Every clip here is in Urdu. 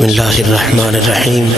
بسم اللہ الرحمن الرحیم۔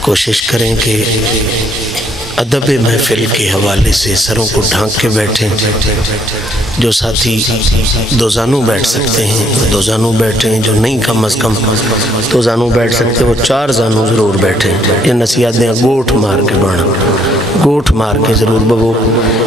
کوشش کریں کہ ادب محفل کے حوالے سے سروں کو ڈھانک کے بیٹھیں۔ جو ساتھی دوزانوں بیٹھ سکتے ہیں دوزانوں بیٹھیں، جو نہیں کم از کم دوزانوں بیٹھ سکتے، وہ چار زانوں ضرور بیٹھیں۔ یہ نصیحت دیں گوٹھ مار کے بانا۔ گوٹھ مار کے ضرور ببو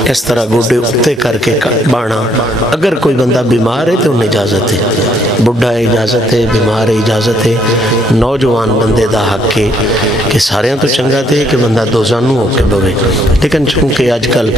اس طرح گوڑے اتے کر کے بانا۔ اگر کوئی بندہ بیمار ہے تو انہیں اجازت ہے بڑھا اجازت ہے، بیمار اجازت ہے۔ نوجوان بندے دا حق کے کہ سارے تو چنگا تھے کہ بندہ دو زانوں ہو کے بوے۔ لیکن چونکہ آج کل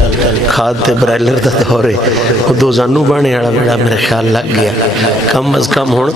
کھاد تے برائلر دا دور ہے، وہ دو زانوں بانے آڑا بیڑا میرے خیال لگ گیا۔ کم از کم ہون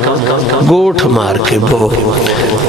گوٹھ مار کے بو۔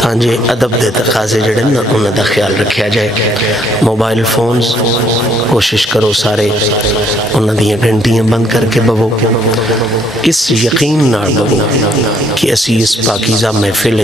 تانجے ادب دے تقاضے جڑے نا انہیں دا خیال رکھیا جائے۔ موبائل فونز، کوشش کرو سارے انہیں دیاں گھنٹیاں بند کر کے ببو اس یقین نار ببو کہ اسی اس پاکیزہ محفل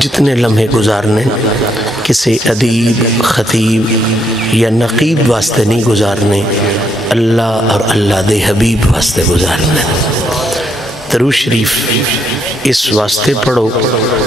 جتنے لمحے گزارنے کسی ادیب، خطیب یا نقیب واسطے نہیں گزارنے، اللہ اور اللہ دے حبیب واسطے گزارنے درو شریف اس واسطے پڑھو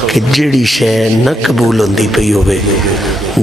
کہ جیڑی شے نہ قبول ہوندی پئی ہوئے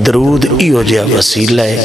درود ایو جیا وسیلہ ہے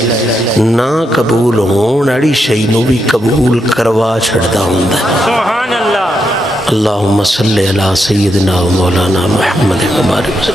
نہ قبول ہون اڑی شئی نو بھی قبول کروا چھڑدا ہوندا سبحان اللہ اللہم صلی علی سیدنا و مولانا محمد مبارک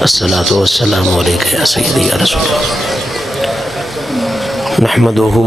الصلاة والسلام علیکہ یا سیدی یا رسول نحمدہو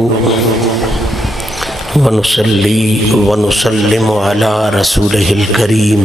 ونصلي ونسلم على رسوله الكريم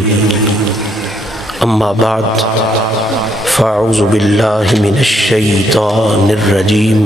أما بعد فأعوذ بالله من الشيطان الرجيم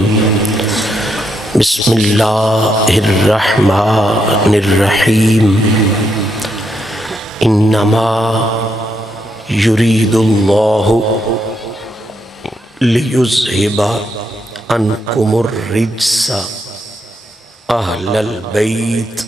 بسم الله الرحمن الرحيم إنما يريد الله ليذهب عنكم الرجس. اہل البیت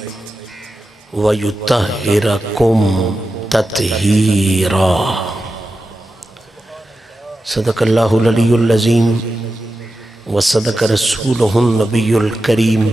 ویتہرکم تطہیرا صدق اللہ العلی العظیم وصدق رسولہ النبی الکریم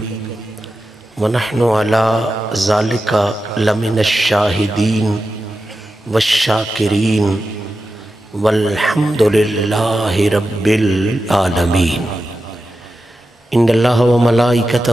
ونحن على ذالک لمن الشاہدین والشاکرین والحمد للہ رب العالمین ان اللہ و ملائکتہ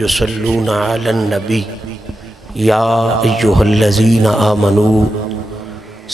یسلون علی النبی یا ایوہ الذین آمنوا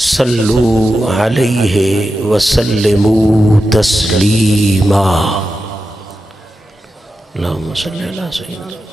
صلو علیہ وسلمو تسلیما اللہم صلی اللہ علیہ وسلم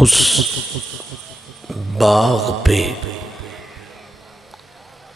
اس باغ پہ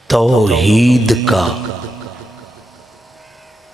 توحید کا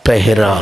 پہرا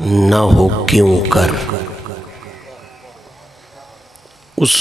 نہ ہو کیوں کر؟ اس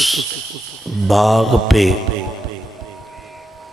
باغ پہ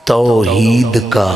توحید کا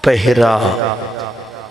پہرا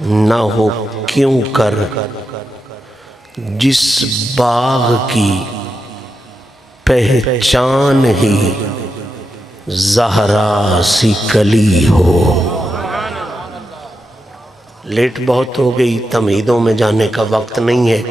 نہ ہو کیوں کر؟ جس باغ کی پہچان ہی زہرا سی کلی ہو۔ لیٹ بہت ہو گئی، تمہیدوں میں جانے کا وقت نہیں ہے۔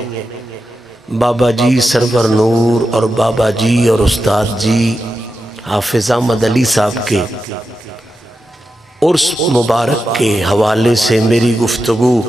بابا جی سرور نور اور بابا جی اور استاد جی حافظ احمد علی صاحب کے عرص مبارک کے حوالے سے میری گفتگو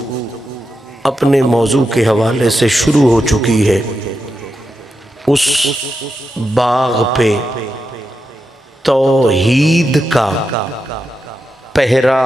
اپنے موضوع کے حوالے سے شروع ہو چکی ہے۔ اس باغ پہ توحید کا پہرا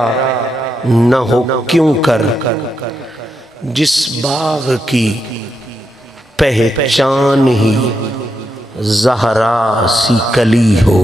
نہ ہو کیوں کر؟ جس باغ کی پہچان ہی زہرا سی کلی ہو۔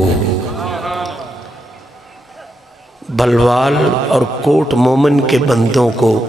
بلوال اور کوٹ مومن کے بندوں کو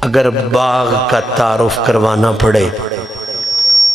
اگر باغ کا تعارف کروانا پڑے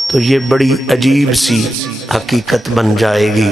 تو یہ بڑی عجیب سی حقیقت بن جائے گی۔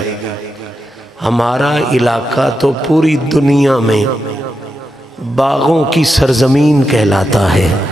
ہمارا علاقہ تو پوری دنیا میں باغوں کی سرزمین کہلاتا ہے۔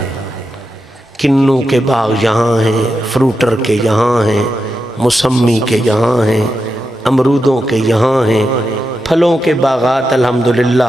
کنو کے باغ یہاں ہیں، فروٹر کے یہاں ہیں، مسمی کے یہاں ہیں، امرودوں کے یہاں ہیں۔ پھلوں کے باغات، الحمدللہ،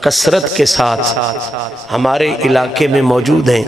کثرت کے ساتھ ہمارے علاقے میں موجود ہیں۔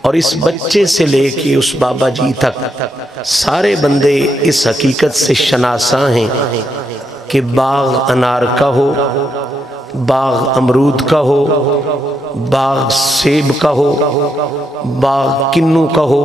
اور اس بچے سے لے کے اس بابا جی تک سارے بندے اس حقیقت سے شناساں ہیں کہ باغ انار کا ہو، باغ امرود کا ہو، باغ سیب کا ہو، باغ کنو کا ہو،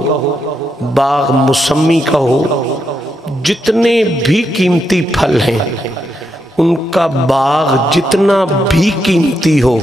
باغ مسمی کا ہو، جتنے بھی قیمتی پھل ہیں۔ ان کا باغ جتنا بھی قیمتی ہو،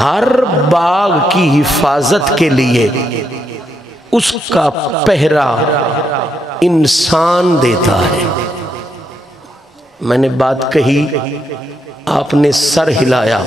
ہر باغ کی حفاظت کے لیے اس کا پہرا انسان دیتا ہے۔ میں نے بات کہی، آپ نے سر ہلایا۔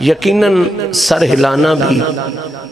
یقیناً سر ہلانا بھی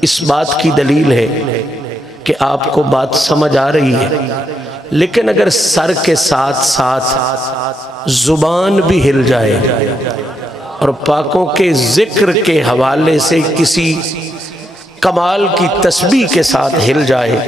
اس بات کی دلیل ہے کہ آپ کو بات سمجھ آ رہی ہے۔ لیکن اگر سر کے ساتھ ساتھ زبان بھی ہل جائے اور پاکوں کے ذکر کے حوالے سے کسی کمال کی تسبیح کے ساتھ ہل جائے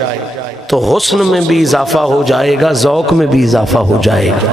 تو حسن میں بھی اضافہ ہو جائے گا، ذوق میں بھی اضافہ ہو جائے گا۔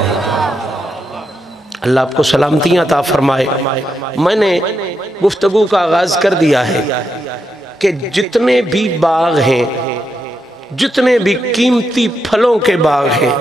اللہ آپ کو سلامتیاں عطا فرمائے۔ میں نے گفتگو کا آغاز کر دیا ہے کہ جتنے بھی باغ ہیں جتنے بھی قیمتی پھلوں کے باغ ہیں،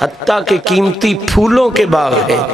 حتیٰ کہ قیمتی پھولوں کے باغ ہیں،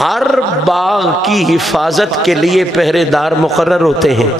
ہر باغ کی حفاظت کے لیے پہرے دار مقرر ہوتے ہیں۔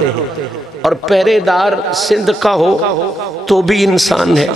اور پہرے دار سندھ کا ہو تو بھی انسان ہے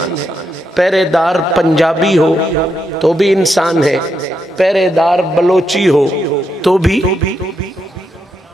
پہرے دار پنجابی ہو تو بھی انسان ہے پہرے دار بلوچی ہو تو بھی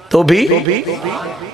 تو بھی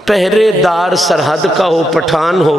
پہرے دار سرحد کا ہو پٹھان ہو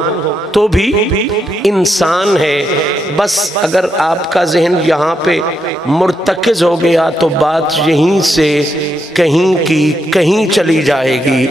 تو بھی انسان ہے۔ بس اگر آپ کا ذہن یہاں پہ مرتکز ہو گیا تو بات یہیں سے کہیں کی کہیں چلی جائے گی۔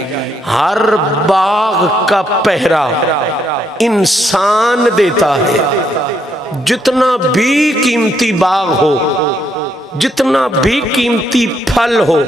ہر باغ کا پہرا انسان دیتا ہے۔ جتنا بھی قیمتی باغ ہو جتنا بھی قیمتی پھل ہو،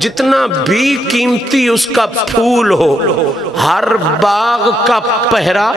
جتنا بھی قیمتی اس کا پھول ہو، ہر باغ کا پہرا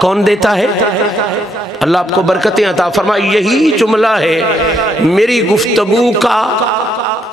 کون دیتا ہے؟ اللہ آپ کو برکتیں عطا فرمائے، یہی جملہ ہے، میری گفتگو کا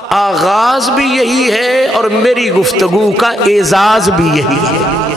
آغاز بھی یہی ہے اور میری گفتگو کا اعزاز بھی یہی ہے۔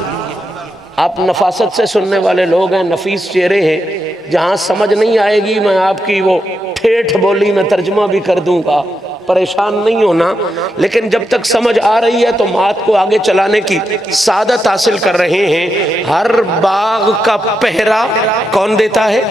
آپ نفاست سے سننے والے لوگ ہیں، نفیس چہرے ہیں جہاں سمجھ نہیں آئے گی، میں آپ کی وہ ٹھیٹھ بولی میں ترجمہ بھی کر دوں گا۔ پریشان نہیں ہونا۔ لیکن جب تک سمجھ آ رہی ہے تو بات کو آگے چلانے کی سعادت حاصل کر رہے ہیں۔ ہر باغ کا پہرا کون دیتا ہے؟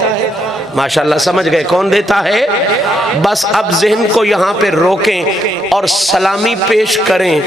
ماشاءاللہ سمجھ گئے کون دیتا ہے؟ بس اب ذہن کو یہاں پہ روکیں اور سلامی پیش کریں۔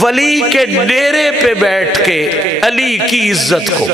ولی کے ڈیرے پہ بیٹھ کے علی کی عزت کو۔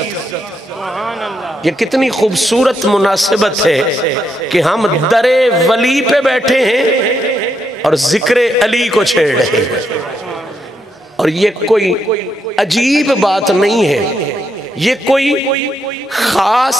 یہ کتنی خوبصورت مناسبت ہے کہ ہم در ولی پہ بیٹھے ہیں اور ذکر علی کو چھیڑ رہے ہیں۔ اور یہ کوئی عجیب بات نہیں ہے۔ یہ کوئی خاص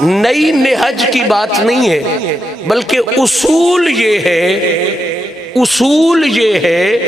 نئی نہج کی بات نہیں ہے، بلکہ اصول یہ ہے، اصول یہ ہے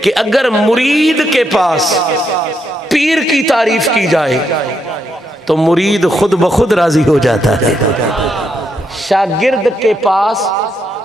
کہ اگر مرید کے پاس پیر کی تعریف کی جائے تو مرید خود بخود راضی ہو جاتا ہے۔ شاگرد کے پاس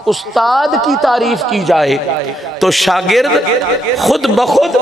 استاد کی تعریف کی جائے تو شاگرد خود بخود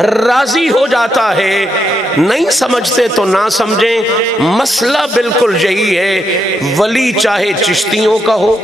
راضی ہو جاتا ہے۔ نہیں سمجھتے تو نہ سمجھیں۔ مسئلہ بالکل یہی ہے۔ ولی چاہے چشتیوں کا ہو،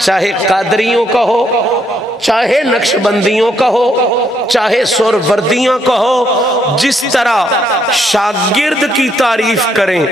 چاہے قادریوں کا ہو چاہے نقش بندیوں کا ہو، چاہے سور وردیاں کا ہو، جس طرح شاگرد کی تعریف کریں،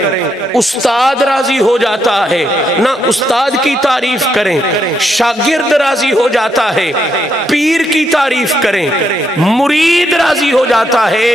استاد راضی ہو جاتا ہے، نہ استاد کی تعریف کریں، شاگرد راضی ہو جاتا ہے، پیر کی تعریف کریں، مرید راضی ہو جاتا ہے،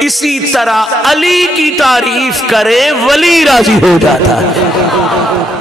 اسی طرح علی کی تعریف کریں، ولی راضی ہو جاتا ہے۔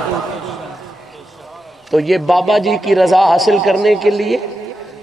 تو یہ بابا جی کی رضا حاصل کرنے کے لیے،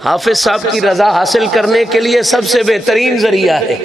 حافظ صاحب کی رضا حاصل کرنے کے لیے سب سے بہترین ذریعہ ہے۔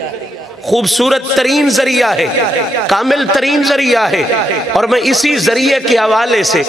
خوبصورت ترین ذریعہ ہے، کامل ترین ذریعہ ہے۔ اور میں اسی ذریعے کے حوالے سے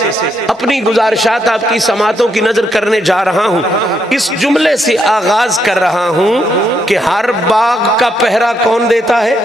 اپنی گزارشات آپ کی سماعتوں کی نظر کرنے جا رہا ہوں۔ اس جملے سے آغاز کر رہا ہوں کہ ہر باغ کا پہرا کون دیتا ہے؟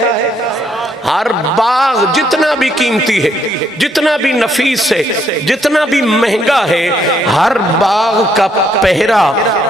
ہر باغ جتنا بھی قیمتی ہے، جتنا بھی نفیس ہے، جتنا بھی مہنگا ہے، ہر باغ کا پہرا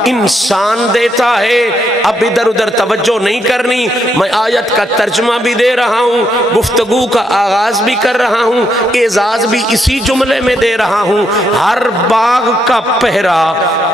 انسان دیتا ہے۔ اب ادھر ادھر توجہ نہیں کرنی، میں آیت کا ترجمہ بھی دے رہا ہوں، گفتگو کا آغاز بھی کر رہا ہوں، اعزاز بھی اسی جملے میں دے رہا ہوں۔ ہر باغ کا پہرا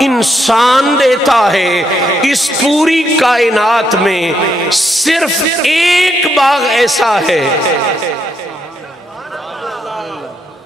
انسان دیتا ہے، اس پوری کائنات میں صرف ایک باغ ایسا ہے۔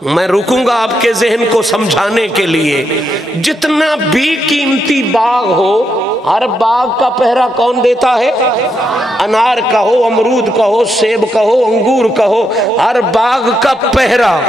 میں رکوں گا آپ کے ذہن کو سمجھانے کے لیے۔ جتنا بھی قیمتی باغ ہو، ہر باغ کا پہرا کون دیتا ہے؟ انار کا ہو، امرود کا ہو، سیب کا ہو، انگور کا ہو، ہر باغ کا پہرا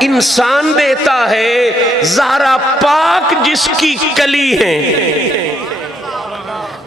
انسان دیتا ہے۔ زہرا پاک جس کی کلی ہے۔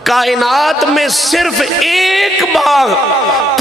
کائنات میں صرف ایک باغ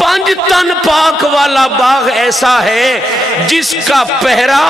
پانچ تن پاک والا باغ ایسا ہے جس کا پہرا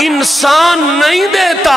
انسان نہیں دیتا،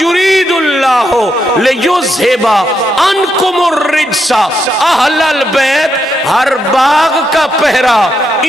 یرید اللہ ہو لیوزہبا انکم الرجسا اہل البیت ہر باغ کا پہرا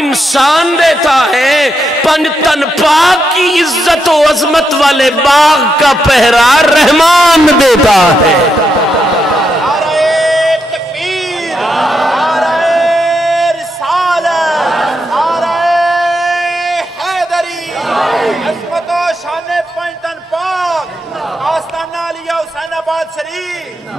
انسان دیتا ہے۔ پنج تن پاک کی عزت و عظمت والے باغ کا پہرا رحمان دیتا ہے۔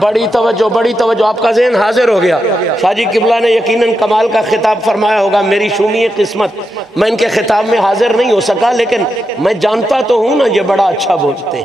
بڑی توجہ بڑی توجہ، آپ کا ذہن حاضر ہو گیا۔ شاہ جی قبلہ نے یقیناً کمال کا خطاب فرمایا ہوگا، میری شومی قسمت۔ میں ان کے خطاب میں حاضر نہیں ہو سکا، لیکن میں جانتا تو ہوں نا، یہ بڑا اچھا بولتے ہیں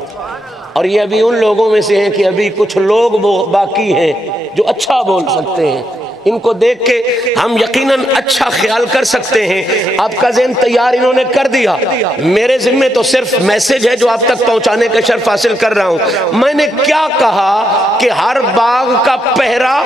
اور یہ ابھی ان لوگوں میں سے ہیں کہ ابھی کچھ لوگ باقی ہیں جو اچھا بول سکتے ہیں۔ ان کو دیکھ کے ہم یقیناً اچھا خیال کر سکتے ہیں۔ آپ کا ذہن تیار انہوں نے کر دیا۔ میرے ذمہ تو صرف میسج ہے جو آپ تک پہنچانے کا شرف حاصل کر رہا ہوں۔ میں نے کیا کہا کہ ہر باغ کا پہرا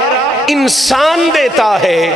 انسان دیتا ہے۔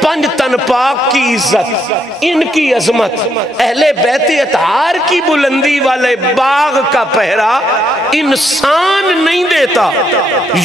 پنج تن پاک کی عزت، ان کی عظمت۔ اہل بیت اتحار کی بلندی والے باغ کا پہرا انسان نہیں دیتا۔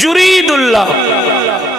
یرید اللہ۔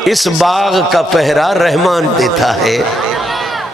اس باغ کا پہرا رحمان دیتا ہے۔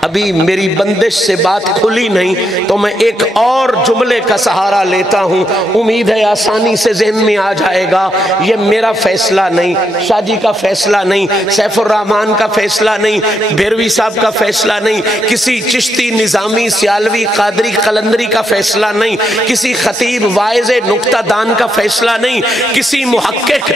ابھی میری بندش سے بات کھلی نہیں تو میں ایک اور جملے کا سہارا لیتا ہوں۔ امید ہے آسانی سے ذہن میں آ جائے گا۔ یہ میرا فیصلہ نہیں شاہ جی کا فیصلہ نہیں، سیف الرحمان کا فیصلہ نہیں بیروی صاحب کا فیصلہ نہیں، کسی چشتی نظامی سیالوی قادری قلندری کا فیصلہ نہیں، کسی خطیب وائز نکتہ دان کا فیصلہ نہیں، کسی محقق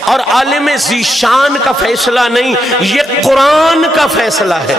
اور عالم زیشان کا فیصلہ نہیں۔ یہ قرآن کا فیصلہ ہے۔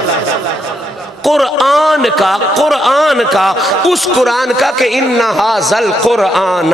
قرآن کا قرآن کا، اس قرآن کا کہ انہا ذل قرآن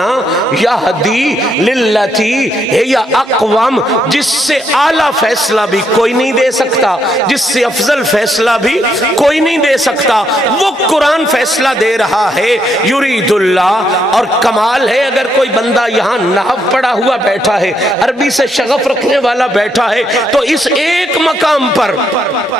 یہدی للتی ہے یا اقوام جس سے اعلیٰ فیصلہ بھی کوئی نہیں دے سکتا، جس سے افضل فیصلہ بھی کوئی نہیں دے سکتا، وہ قرآن فیصلہ دے رہا ہے، یرید اللہ، اور کمال ہے اگر کوئی بندہ یہاں نحو پڑا ہوا بیٹھا ہے، عربی سے شغف رکھنے والا بیٹھا ہے، تو اس ایک مقام پر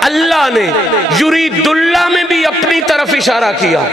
اللہ نے یرید اللہ میں بھی اپنی طرف اشارہ کیا۔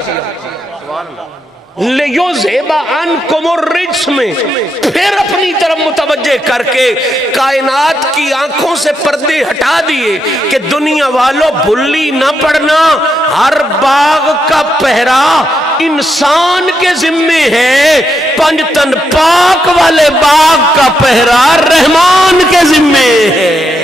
لیو زیبا ان کمرجس میں پھر اپنی طرف متوجہ کر کے کائنات کی آنکھوں سے پردے ہٹا دیے کہ دنیا والوں بھلی نہ پڑنا ہر باغ کا پہرا انسان کے ذمے ہے۔ پنجتن پاک والے باغ کا پہرا رحمان کے ذمے ہے۔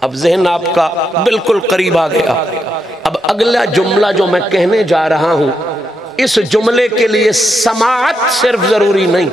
اب ذہن آپ کا بالکل قریب آ گیا۔ اب اگلا جملہ جو میں کہنے جا رہا ہوں، اس جملے کے لیے سماعت صرف ضروری نہیں۔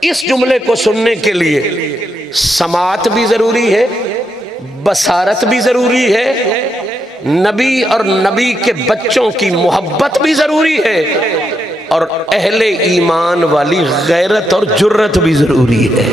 اس جملے کو سننے کے لیے سماعت بھی ضروری ہے بسارت بھی ضروری ہے، نبی اور نبی کے بچوں کی محبت بھی ضروری ہے، اور اہل ایمان والی غیرت اور جرت بھی ضروری ہے۔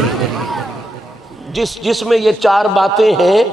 جس جس میں یہ چار باتیں ہیں،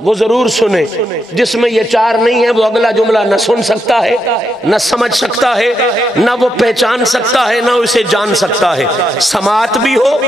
وہ ضرور سنیں۔ جس میں یہ چار نہیں ہے وہ اگلا جملہ نہ سن سکتا ہے، نہ سمجھ سکتا ہے، نہ وہ پہچان سکتا ہے، نہ اسے جان سکتا ہے۔ سماعت بھی ہو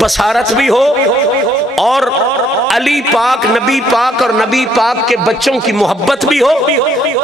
بسارت بھی ہو، اور علی پاک، نبی پاک اور نبی پاک کے بچوں کی محبت بھی ہو،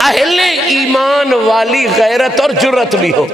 اہل ایمان والی غیرت اور جرت بھی ہو۔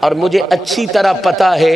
اور مجھے اچھی طرح پتا ہے،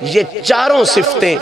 یہ چاروں صفتیں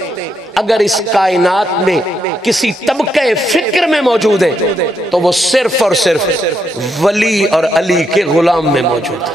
اگر اس کائنات میں کسی طبقہ فکر میں موجود ہیں تو وہ صرف اور صرف ولی اور علی کے غلام میں موجود ہیں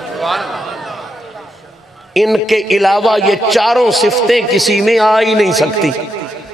ان کے علاوہ یہ چاروں صفتیں کسی میں آ ہی نہیں سکتی۔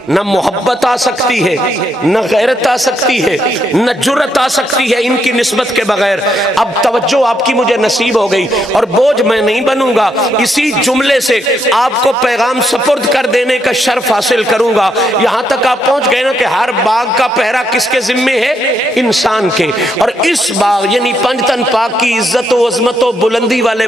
نہ محبت آ سکتی ہے، نہ غیرت آ سکتی ہے، نہ جرت آ سکتی ہے ان کی نسبت کے بغیر۔ اب توجہ آپ کی مجھے نصیب ہو گئی اور بوجھ میں نہیں بنوں گا، اسی جملے سے آپ کو پیغام سپرد کر دینے کا شرف حاصل کروں گا۔ یہاں تک آپ پہنچ گئے نا کہ ہر باغ کا پہرا کس کے ذمے ہے؟ انسان کے۔ اور اس باغ یعنی پنجتن پاک کی عزت و عظمت و بلندی والے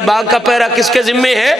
باغ کا پہرا کس کے ذمے ہے؟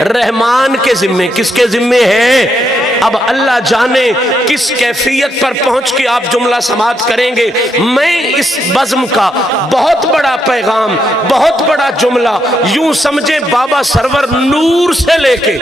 رحمان کے ذمے۔ کس کے ذمے ہے؟ اب اللہ جانے کس کیفیت پر پہنچ کے آپ جملہ سماعت کریں گے؟ میں اس بزم کا بہت بڑا پیغام، بہت بڑا جملہ یوں سمجھے بابا سرور نور سے لے کے،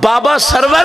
بابا سرور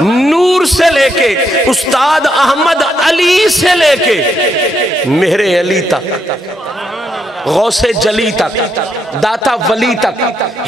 نور سے لے کے، استاد احمد علی سے لے کے، میرے علی تک۔ غوث جلی تک، داتا ولی تک،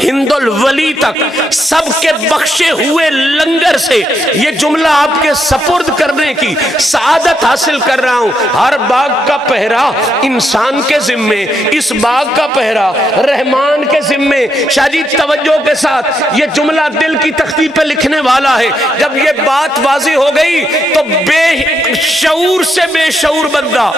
ہند الولی تک، سب کے بخشے ہوئے لنگر سے یہ جملہ آپ کے سپرد کرنے کی سعادت حاصل کر رہا ہوں۔ ہر باغ کا پہرا انسان کے ذمے، اس باغ کا پہرا رحمان کے ذمے۔ شاہ جی توجہ کے ساتھ، یہ جملہ دل کی تختی پہ لکھنے والا ہے۔ جب یہ بات واضح ہو گئی تو بے شعور سے بے شعور بندہ،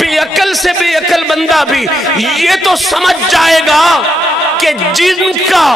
بے عقل سے بے عقل بندہ بھی یہ تو سمجھ جائے گا کہ جن کا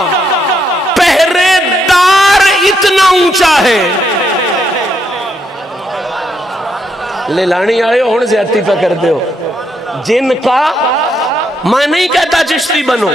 پہرے دار اتنا اونچا ہے۔ لے لانی آئے ہو ہون زیادتی پہ کر دے ہو۔ جن کا میں نہیں کہتا چشتی بنو،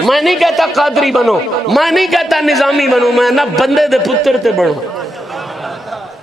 میں نہیں کہتا قادری بنو، میں نہیں کہتا نظامی بنو، میں نہ بندے دے پتر تے بنو۔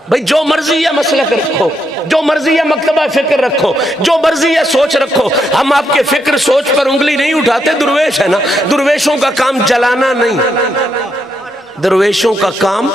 بھئی جو مرضی ہے مسلک رکھو۔ جو مرضی ہے مکتبہ فکر رکھو۔ جو مرضی ہے سوچ رکھو۔ ہم آپ کے فکر سوچ پر انگلی نہیں اٹھاتے، درویش ہے نا؟ درویشوں کا کام جلانا نہیں۔ درویشوں کا کام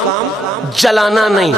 جلانا نہیں۔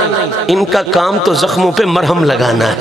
ان کا کام تو زخموں پہ مرہم لگانا ہے۔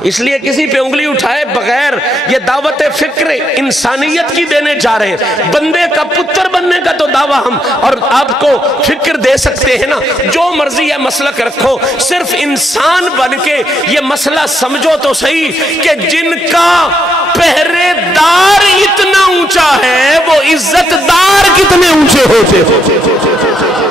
اس لیے کسی پہ انگلی اٹھائے بغیر یہ دعوت فکر انسانیت کی دینے جا رہے ہیں۔ بندے کا پتر بننے کا تو دعویٰ ہم اور آپ کو فکر دے سکتے ہیں نا۔ جو مرضی ہے مسئلہ رکھو، صرف انسان بن کے یہ مسئلہ سمجھو تو صحیح کہ جن کا پہرے دار اتنا اونچا ہے، وہ عزت دار کتنے اونچے ہوتے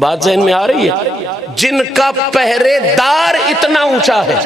بات ذہن میں آ رہی ہے؟ جن کا پہرے دار اتنا اونچا ہے،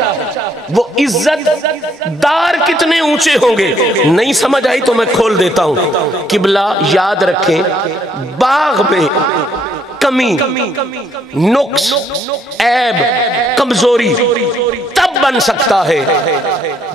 وہ عزت دار کتنے اونچے ہوں گے؟ نہیں سمجھ آئی تو میں کھول دیتا ہوں۔ قبلہ یاد رکھیں، باغ میں کمی، نقص، عیب، کمزوری تب بن سکتا ہے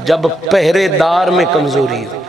جب پہرے دار میں کمزوری ہو۔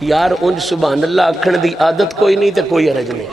یار انج سبحان اللہ اکھن دی عادت کوئی نہیں تے کوئی عرج نہیں۔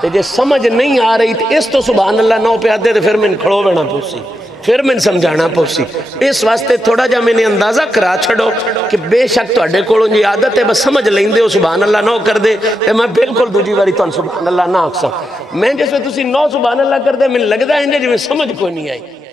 تے جے سمجھ نہیں آ رہی تے اس تو سبحان اللہ نو پہ آدھے تے پھر میں کھڑو بینا پوسی پھر میں سمجھانا پوسی اس واسطے تھوڑا جا میں نے اندازہ کرا چھڑو کہ بے شک تو اڈے کولوں جی عادت ہے بس سمجھ لیں دے ہو سبحان اللہ نو کر دے تے میں بالکل دوجی باری تو سبحان اللہ نہ آکسا میں جیسے تسی نو سبحان اللہ کر دے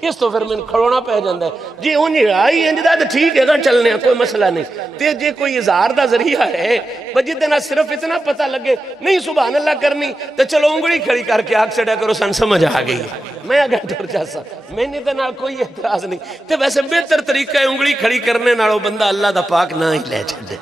اس تو پھر میں کھڑونا پہ جاندہ ہے۔ جی انہی آئی، انجدہ تو ٹھیک ہے گا چلنے ہیں کوئی مسئلہ نہیں۔ تے جے کوئی اظہار دا ذریعہ ہے بجی دینا صرف اتنا پتہ لگے، نہیں، سبحان اللہ کرنی تو چلو انگڑی کھڑی کر کے آگ سڑا کرو، سن سمجھ آ گئی۔ میں اگر ٹور جاسا میں نے دینا کوئی اعتراض نہیں۔ تے ویسے بہتر طریقہ ہے انگڑی کھڑی کرنے ناڑو بندہ اللہ دا پاک نہ ہی لے چھڑے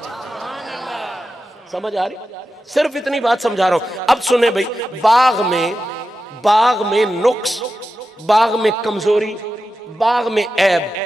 سمجھ آ رہی؟ صرف اتنی بات سمجھا رہا ہوں۔ اب سنے بھئی باغ میں باغ میں نقص باغ میں کمزوری، باغ میں عیب۔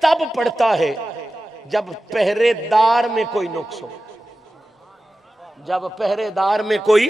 تب پڑتا ہے جب پہرے دار میں کوئی نقص ہو۔ جب پہرے دار میں کوئی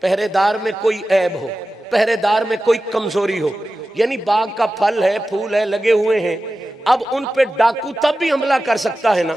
پہرے دار میں کوئی عیب ہو پہرے دار میں کوئی کمزوری ہو۔ یعنی باغ کا پھل ہے، پھول ہے، لگے ہوئے ہیں۔ اب ان پہ ڈاکو تب بھی حملہ کر سکتا ہے نا،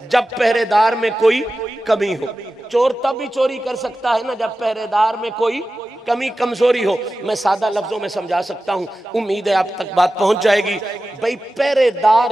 جب پہرے دار میں کوئی کمی ہو۔ چور تب بھی چوری کر سکتا ہے نا، جب پہرے دار میں کوئی کمی کمزوری ہو، میں سادہ لفظوں میں سمجھا سکتا ہوں، امید ہے آپ تک بات پہنچ جائے گی۔ بھئی پیرے دار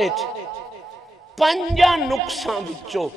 پنجا نقصان بچو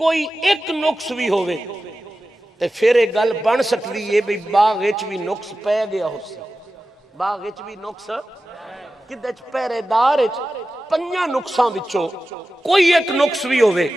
کوئی ایک نقص بھی ہوئے تے پھر ایک گل بن سکتی ہے بھئی باغ اچ بھی نقص پہ گیا ہو۔ سی باغ اچ بھی نقص کدھے چ پیرے دار اچ پنجا نقصان بچو کوئی ایک نقص بھی ہوئے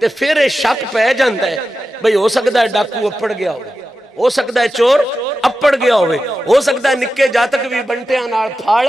تے پھر شک پہ جاندہ ہے، بھئی ہو سکتا ہے ڈاکو اپڑ گیا ہوئے ہو سکتا ہے چور اپڑ گیا ہوئے، ہو سکتا ہے نکے جاتک بھی بنٹے آنار پھاڑ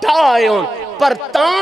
ڈھا آئے ہون پر تاں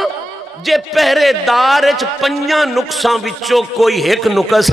جے پہرے دار اچ پنجا نقصان بچو کوئی ایک نقص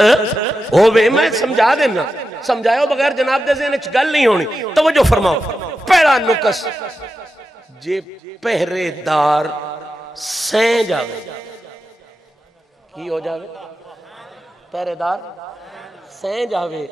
ہوئے میں سمجھا دینا۔ سمجھائے بغیر جناب دے ذہن گل نہیں ہونی۔ توجہ فرماؤ۔ پہلا نکس جے پہرے دار سین جاوے۔ کی ہو جاوے؟ پہرے دار سین جاوے۔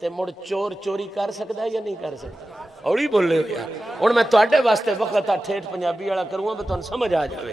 تے مڑ چور چوری کر سکتا ہے یا نہیں کر سکتا اوڑی بول لے ہو یار اور میں تو آٹے واسطے وقت ٹھیٹ پنجابی والا کروں میں تو سمجھ آ جاوے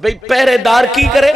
بھئی پہرے دار کی کرے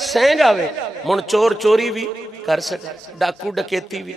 سین جاوے مڑ چور چوری بھی کر سکتا ڈاکو ڈکیتی بھی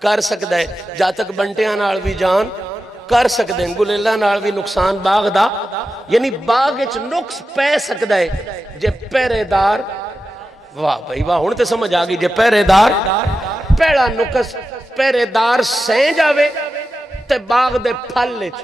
کر سکتا ہے جا تک بنٹیاں نال بھی جان کر سکتے ہیں گلیلہ نال بھی نقصان باغ دا یعنی باغ اچ نقص پہ سکتا ہے جے پیرے دار واہ بھائی واہ ہون تے سمجھ آگئی جے پیرے دار پیڑا نقص پیرے دار سین جاوے تے باغ دے پھل اچ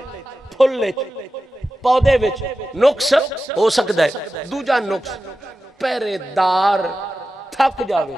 پھل اچ پودے وچ نقص ہو سکتا ہے دوجا نقص پیرے دار تھک جاوے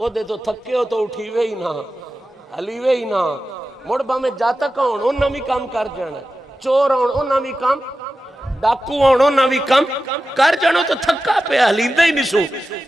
وہ دے تو تھکے ہو تو اٹھیوے ہی نہ حلیوے ہی نہ مڑ با میں جاتا کون انہاں ڈاکو آن انہاں بھی کام کر جانا تو تھکا پہ حلیندہ ہی نہیں سو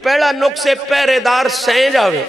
پہلا نقصے پیرے دار سین جاوے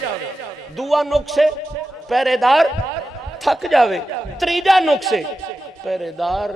دعا نقصے پیرے دار تھک جاوے تریجا نقصے پیرے دار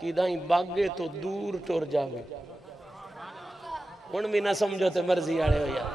کی دائیں باگے تو دور ٹور جاوے ان بھی نہ سمجھو تے مرضی آڑے ہو یار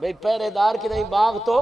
بھئی پہرے دار کی نہیں باغ تو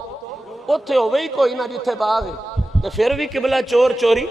اتھے ہوئے ہی کوئی نہ جتھے باغ ہے تو پھر بھی قبلہ چور چوری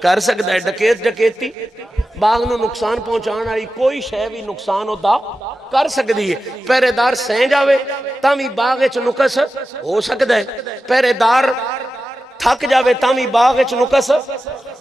کر سکتا ہے ڈکیت ڈکیتی باغ نو نقصان پہنچانا آئی کوئی شے بھی نقصان ہوتا کر سکتی ہے۔ پہرے دار سین جاوے تامی باغ اچ نقص ہو سکتا ہے۔ پہرے دار تھک جاوے تامی باغ اچ نقص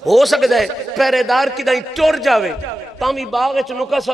ہو سکتا ہے۔ پہرے دار کی دائیں ٹور جاوے تامی باغ اچ نقص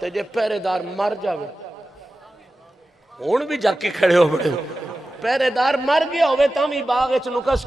تے جے دار مر جاوے۔ ہون بھی جا کھڑے ہو بڑے پہرے دار مر گیا ہوئے تامی باغ اچھ نکس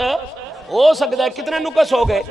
ہو سکتا ہے۔ کتنے نکس ہو گئے؟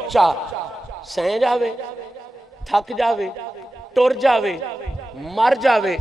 چار سین جاوے تھک جاوے ٹور جاوے مر جاوے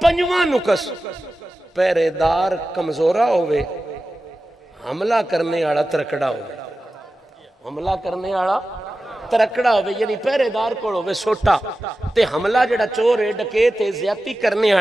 پنجواں نکس پہرے دار کمزورہ ہوئے حملہ کرنے آڑا ترکڑا ہوئے حملہ کرنے آڑا ترکڑا ہوئے یعنی پہرے دار کوڑ ہوئے سوٹا تے حملہ جڑا چور ہے ڈکے تے زیادتی کرنے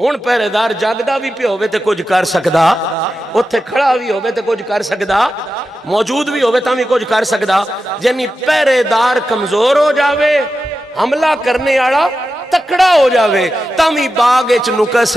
آڑا ہون پہرے دار جاگدہ بھی پہ ہوئے تے کچھ کر سکدا اتھے کھڑا بھی ہوئے تے کچھ کر سکدا، موجود بھی ہوئے تامی کچھ کر سکدا یعنی پہرے دار کمزور ہو جاوے، حملہ کرنے آڑا تکڑا ہو جاوے تامی باغ اچ نکس۔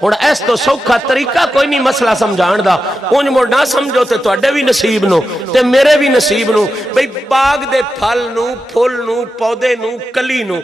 اور ایس تو سوکھا طریقہ کوئی نہیں مسئلہ سمجھان دا، اونج موڑ نہ سمجھو تے تو اڈے بھی نصیب نو تے میرے بھی نصیب نو بھئی باغ دے پھل نو پھول نو پودے نو کلی نو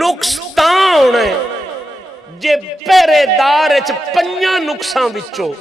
نقصان ہے۔ جے پیرے دار اچ پنیا نقصان وچو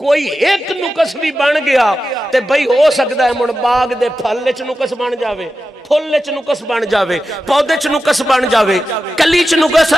کوئی ایک نکس بھی بن گیا تے بھئی ہو سکتا ہے مڑ باغ دے پھل چ نکس بن جاوے پھل چ نکس بن جاوے پودے چ نکس بن جاوے کلی چ نکس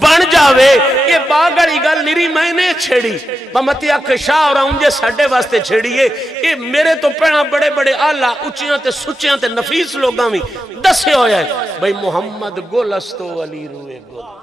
بن جاوے یہ باغ والی گل نری میں نے چھیڑی بمتی اک شاہ اور انجے ساڈے واسطے چھیڑی ہے یہ میرے تو پہنا بڑے بڑے آلہ اچیاں تے سچیاں تے نفیس لوگاں بھی دسے ہویا ہے بھئی محمد گل استو علی روئے گل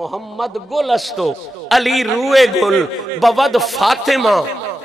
محمد گل استو، علی روئے گل بود فاطمہ،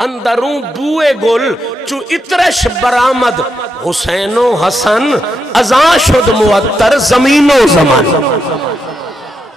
اندروں بوئے گل، چو اترش برامد حسین و حسن، ازاں شد معتر زمین و زمان۔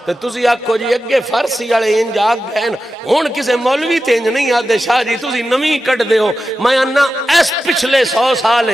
تے تسی آکھو جی اگے فرسی والے انج آگ گئے ہن کسے مولوی تے انج نہیں آدے شاہ جی تسی نمی کٹ دیو میں انا اس پچھلے سو سال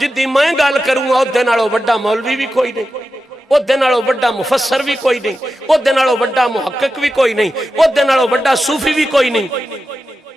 جدی میں گل کروں او دے نالوں بڑا مولوی بھی کوئی نہیں۔ وہ دن آڑو بڑا مفسر بھی کوئی نہیں، وہ دن آڑو بڑا محقق بھی کوئی نہیں، وہ دن آڑو بڑا صوفی بھی کوئی نہیں۔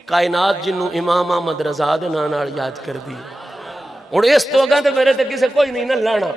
کائنات جنہوں امام آمد رضا دے نانار یاد کر دی۔ اور اس تو گاں تے میرے تے کسے کوئی نہیں نہ لانا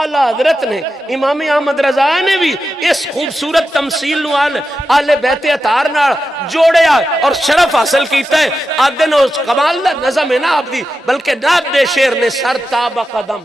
آلہ حضرت نے، امام احمد رضا نے بھی اس خوبصورت تمثیل نو آل آل بیت اتار نال جوڑیا اور شرف حاصل کیتا ہے۔ آدھے نو کمال دا نظم ہے نا آپ دی، بلکہ ناب دے شیر نے سر تاب قدم۔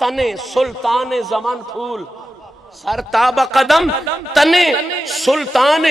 تنے سلطان زمان پھول۔ سر تاب قدم، تنے سلطان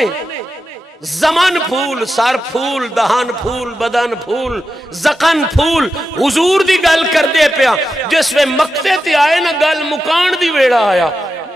زمان پھول۔ سار پھول، دہان پھول، بدن پھول زقن پھول۔ حضور دی گل کر دے پیا، جس میں مقتے تے آئے نا گل، مکان دی ویڑا آیا۔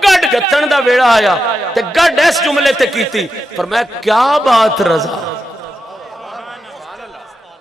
گڑ گتن دا ویڑا آیا۔ تے گڑ ایس جملے تے کی تھی پر میں کیا بات رضا؟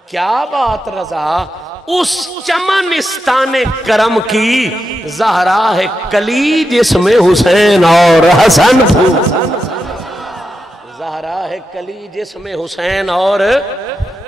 کیا بات رضا؟ اس چمنستان کرم کی زہرہ ہے کلی جس میں حسین اور حسن پھول زہرا ہے کلی جس میں حسین اور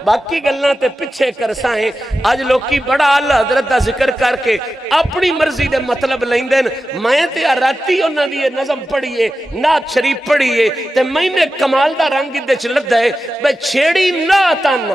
باقی گلنا تے پچھے کرسا ہیں۔ آج لوگ کی بڑا اللہ حضرت دا ذکر کر کے اپنی مرضی دے مطلب لیں دین میں تے راتی انہاں دی نظم پڑھیے نات شریف پڑھیے تے میں نے کمال دا رنگ دے چلد ہے۔ بے چھیڑی ناتن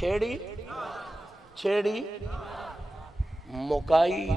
چھیڑی چھیڑی، مکائی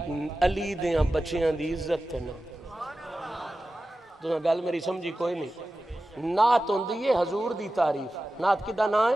علی دیاں بچیاں دی عزت تے نا تو گل میری سمجھی کوئی نہیں۔ نات ہوندی ہے حضور دی تعریف۔ نات کدا نا ہے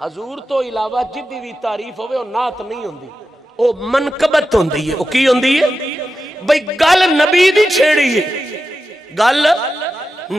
حضور تو علاوہ جدی بھی تعریف ہوئے وہ نات نہیں ہوندی۔ وہ منقبت ہوندی ہے وہ کی ہوندی ہے بھئی گل نبی دی چھیڑی ہے گل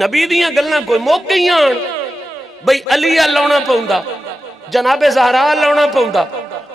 نبی دیاں گلنا کوئی موک گئیاں بھئی علی لونا پہندا جناب زہرا لونا پہندا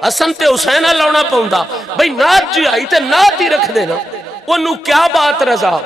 حسن تے حسینہ لونا پہندا بھئی نات جی آئی تے نات ہی رکھ دینا۔ انہوں کیا بات رضا۔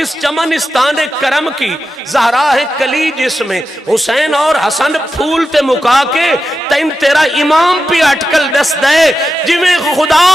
اس چمنستان کرم کی زہرا ہے کلی جس میں حسین اور حسن پھول تے مکا کے تین تیرا امام پی اٹکل دس دے۔ جویں خدا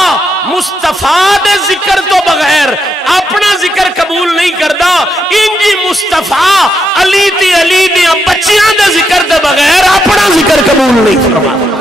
مصطفیٰ دے ذکر تو بغیر اپنا ذکر قبول نہیں کردہ انجی مصطفیٰ علی تی علی دیا بچیاں دا ذکر دے بغیر اپنا ذکر قبول نہیں فرما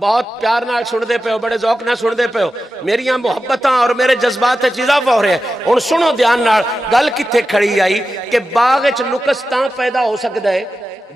بہت پیار نہ سن دے پہ ہو، بڑے ذوق نہ سن دے پہ ہو۔ میری محبتاں اور میرے جذبات چیزاں ہو رہے ہیں۔ ان سنو دھیان نال، گل کتے کھڑی آئی کہ باغ وچ نقصان پیدا ہو سکتا ہے،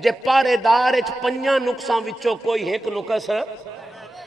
جے پارے دار وچ پنجاں نقصان وچوں کوئی ایک نقص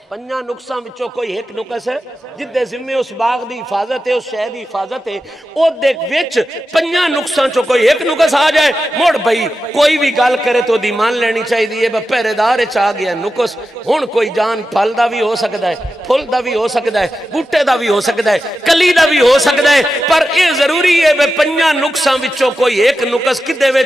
پنجا نقصان وچوں کوئی ایک نقص ہے؟ جدے ذمہ اس باغ دی حفاظت ہے، اس شہر دی حفاظت ہے، او دیکھ وچ پنجا نقصان چوں کوئی ایک نقص آ جائے؟ موڑ بھئی، کوئی بھی گال کرے تو دی مان لینی چاہی دیئے با پہرے دارے چاہ گیا نقص۔ ہون کوئی جان پھل دا بھی ہو سکتا ہے، پھل دا بھی ہو سکتا ہے، بوٹے دا بھی ہو سکتا ہے، کلی دا بھی ہو سکتا ہے، پر اے ضروری ہے بے پنجا نقصان کوئی ایک نقص کدے وے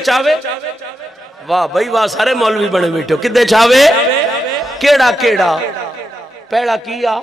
چاہوے واہ بھئی، واہ، سارے مولوی بڑے بیٹھو کدے چاہوے کیڑا؟ کیڑا پیڑا کیا؟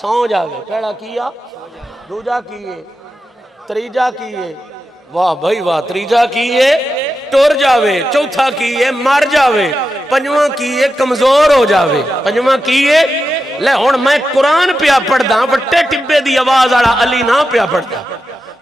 سو جاوے۔ پیڑا کیا؟ دوجا کیے۔ تریجا کیے۔ واہ بھائی واہ، تریجا کیے ٹور جاوے۔ چوتھا کیے مار جاوے۔ پنجوہ کیے، کمزور ہو جاوے۔ پنجوہ کیے، لے ہون میں قرآن پیا پڑھ دا وٹے ٹبے دی آواز آڑا علی نہ پیا پڑھ دا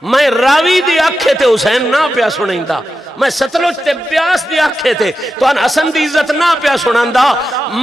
میں راوی دی آکھے تے حسین نہ پیا سنیں دا میں ستلوچ تے بیاس دی آکھے تے تو ان حسن دی عزت نہ پیا سنیں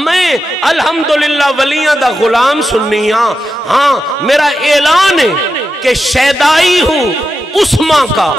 میں الحمدللہ ولیاں دا غلام سنیاں ہاں۔ میرا اعلان ہے کہ شیدائی ہوں اسما کا۔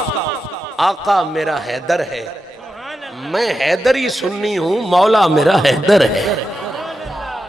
آقا میرا حیدر ہے۔ میں حیدر ہی سننی ہوں، مولا میرا حیدر ہے۔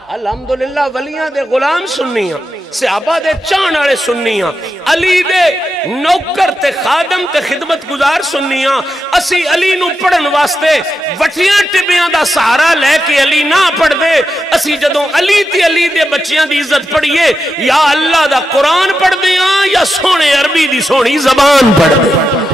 الحمدللہ ولیاں دے غلام سننیاں صحابہ دے چانڑے سننیاں علی دے نوکر تے خادم تے خدمت گزار سنیاں اسی علی نو پڑھن واسطے وٹیاں ٹبیاں دا سہارا لے کے علی نہ پڑھ دے۔ اسی جدوں علی تے علی دے بچیاں دی عزت پڑھیے، یا اللہ دا قرآن پڑھ دیاں یا سونے عربی دی سونی زبان پڑھ دیاں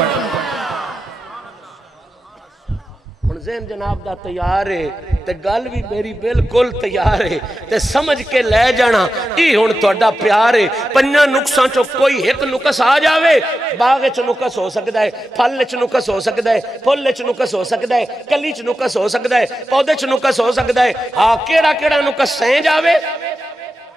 ذہن جناب دا تیار ہے، تے گل بھی میری بالکل تیار ہے، تے سمجھ کے لے جانا، ای ہن تہاڈا پیار ہے۔ پنجا نقصان چو کوئی ایک نقص آ جاوے، باغ وچ نقص ہو سکدا ہے، پھل وچ نقص ہو سکدا ہے، پھل وچ نقص ہو سکدا ہے، کلی وچ نقص ہو سکدا ہے، پودے وچ نقص ہو سکدا ہے۔ ہاں کیڑا کیڑا نقص سہ جاوے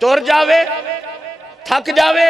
ٹر جاوے، تھک جاوے،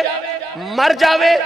مر جاوے۔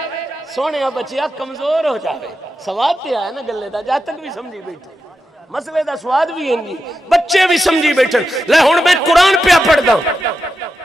سونے بچیا کمزور ہو جاوے۔ سواب پہ آیا نا گلے دا، جا تک بھی سمجھی بیٹھے مسئلے دا سواد بھی ہیں گی بچے بھی سمجھی بیٹھن۔ لے ہون میں قرآن پہ پڑھ دا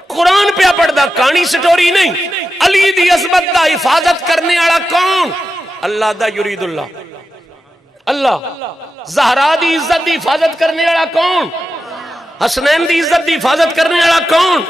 قرآن پہ پڑھ دا کانی سٹوری نہیں۔ علی دی عظمت دا حفاظت کرنے والا کون؟ اللہ دا یرید اللہ۔ اللہ۔ زہرا دی عزت دی حفاظت کرنے والا کون؟ حسنین دی عزت دی حفاظت کرنے والا کون؟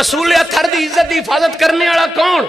رسول اتھر دی عزت دی حفاظت کرنے والا کون؟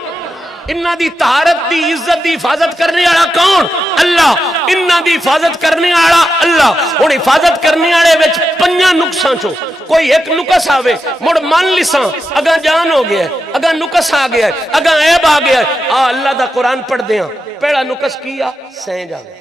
انہ دی طہارت دی عزت دی حفاظت کرنے والا کون؟ اللہ۔ انہ دی حفاظت کرنے والا اللہ۔ اور حفاظت کرنے والے وچ پنجا نقصان چو کوئی ایک نقص آوے، مڑ مان لساں۔ اگا جان ہو گیا ہے اگا نقص آ گیا ہے اگا عیب آ گیا ہے، آ اللہ دا قرآن پڑھ دیاں پہلا نقص کیا؟ سین جا گیا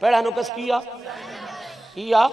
پہلا نقص کیا؟ کیا؟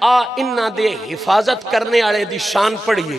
آ انہ دے حفاظت کرنے والے دی شان پڑھئے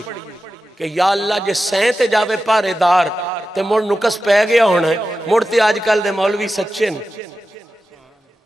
کہ یا اللہ جے سین تے جاوے پارے دار تے مڑ نکس پہ گیا ہونا ہے۔ مڑ تے آج کل دے مولوی سچے نے۔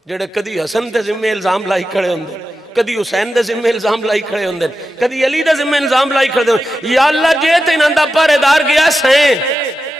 جڑے کدی حسن دے ذمہ الزام لائی کھڑے ہوندے کدی حسین دے ذمہ الزام لائی کھڑے ہوندے کدی علی دے ذمہ الزام لائی کھڑے ہوندے یا اللہ، جے تے نندا پارے دار گیا سین،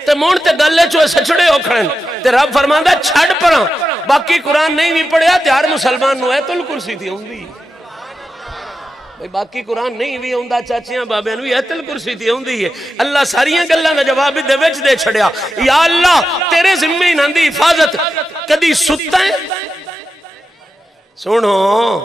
تے مڑ تے گلے چوے سچڑے ہو کھڑے تے رب فرماندا چھڑ پڑا باقی قرآن نہیں بھی پڑھیا، تے ہر مسلمان نو ہے الکرسی تھی ہوندی بھئی باقی قرآن نہیں بھی ہوندہ چاچیاں بابے نوی ایتل کرسی تھی ہوندی ہے۔ اللہ ساریاں گلہ میں جواب دے وچ دے چھڑیا۔ یا اللہ، تیرے ذمہ ہی نندی حفاظت۔ کدی ستا ہے؟ سنو،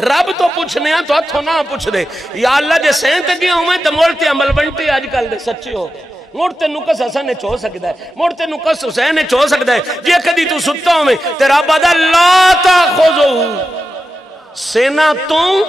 رب تو پوچھنے ہیں تو اتھو نہ پوچھ دے۔ یا اللہ، جے سینت گیا ہوں میں تو مولتے عمل بنتے آج کل دے، سچے ہو۔ موڑتے نکس حسن نے چو سکتا ہے۔ موڑتے نکس حسین نے چو سکتا ہے۔ جے کدی تو ستا ہوں میں تیرا بدا لا تا خوزو سینا تو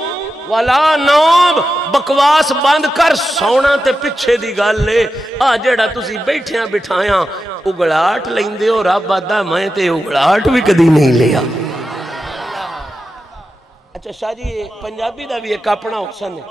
والا نوم بکواس بند کر، سونا تے پچھے دی گال لے آ جڑا تسی بیٹھیاں بٹھایاں اگڑاٹ لیندے ہو، رب آدھا میں تے اگڑاٹ بھی کدی نہیں لیا۔ اچھا شاہ جی پنجابی دا بھی ایک اپنا حسن ہے۔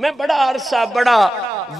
میں بڑا عرصہ، بڑا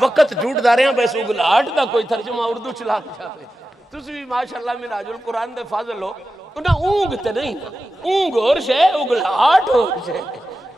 وقت جھوٹ دا رہے ہیں بس اگڑاٹ دا کوئی ترجمہ اردو چلا جاتے تسی بھی ماشاءاللہ میں راج القرآن دے فاضل ہو۔ انہاں اونگ تے نہیں، اونگ اور شے اگڑاٹ اور شے۔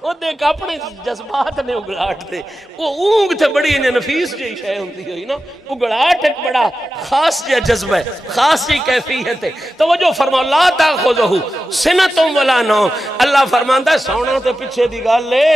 وہ دیکھ اپنے جذبات نے اگڑاٹ دے وہ اونگ تے بڑی انہیں نفیس جی شے ہوندی ہوئی نا اگڑاٹ ایک بڑا خاص جا جذب ہے خاص جی کیفیت ہے تو وہ جو فرما اللہ تاخذہو سنتم ولا نو اللہ فرماندا ہے سونا تے پیچھے دی گل لے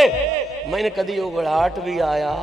میں نے کدی اگڑاٹ بھی آیا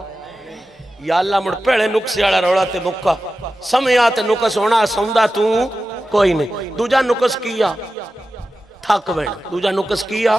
یا اللہ مڑ پہلے نقصے والا روڑا تے مکہ سمیا تے نقص ہونا سوندا تو کوئی نہیں دوجا نقص کیا تھک وین دوجا نقص کیا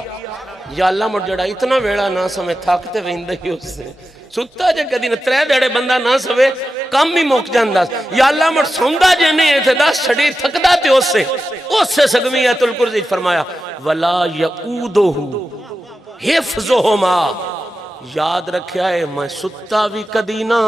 یا اللہ مڑ جڑا اتنا ویڑا نہ سمے تھک تے ویندے ہی اس سے ستا جے کدی نہ ترے دیڑے بندہ نہ سوے کم ہی موک جاندہ یا اللہ مڑ سوندا جے نہیں ہے تے دس تھکدا تے اس سے اس سے سگمیت القرزی فرمایا ولا یعودہو حفظہما یاد رکھیا ہے میں ستا بھی کدی نہ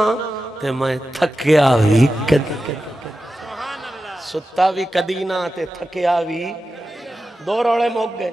تے میں تھکیا بھی کدی ستا بھی کدی نہ تے تھکیا بھی دو روڑے موک گئے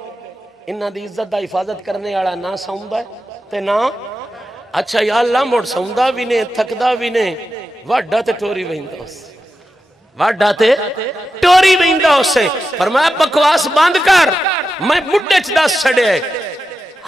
انہا دی عزت دا حفاظت کرنے آڑا نہ سوندا ہے تے نہ اچھا یا اللہ موڑ سوندا بھی نے، تھکدا بھی نے وڈا تے ٹوری ویندا اس۔ وڈا تے ٹوری ویندا اس سے۔ فرمایا، بکواس بند کر، میں مڈے چ دس چھڑے۔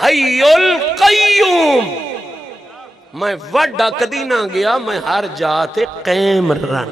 حی القیوم میں وڈا کدی نہ گیا، میں ہر جاتے قیم رن۔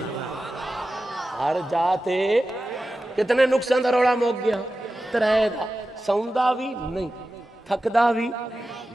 ہر جاتے کتنے نقصان دا روڑا موک گیا، ترے دا۔ سوندا بھی نہیں، تھکدا بھی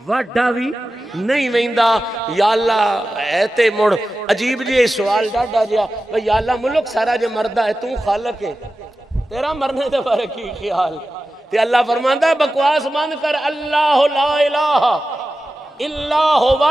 وڈا بھی نہیں ویندا۔ یا اللہ ایتے مڑ، عجیب جی سوال ڈاڈا جیا۔ یا اللہ، ملک سارا جے مردہ ہے تو خالق ہے۔ تیرا مرنے دے بارے کی خیال؟ تے اللہ فرماندا ہے، بکواس بند کر، اللہ لا الہ الا هو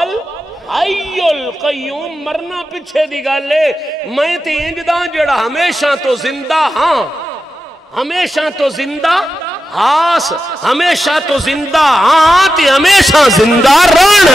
حی القیوم۔ مرنا پیچھے دی گل ہے، میں تے انجدا جڑا ہمیشہ تو زندہ ہاں۔ ہمیشہ تو زندہ ہاس ہمیشہ تو زندہ ہاں ہمیشہ زندہ رہن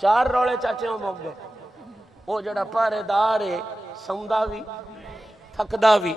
چار روڑے چاچے ہوں موگ گئے۔ وہ جڑا پارے دارے سوندا بھی تھکدا بھی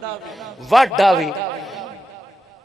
وڈا بھی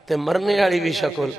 تے مرنے والی بھی شکل۔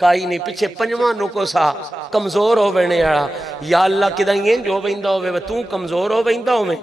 کائی نہیں، پیچھے پنجواں نکو سا، کمزور ہو بینے آڑا یا اللہ کدھا یہ جو بیندہ ہوئے تو کمزور ہو بیندہ ہوئے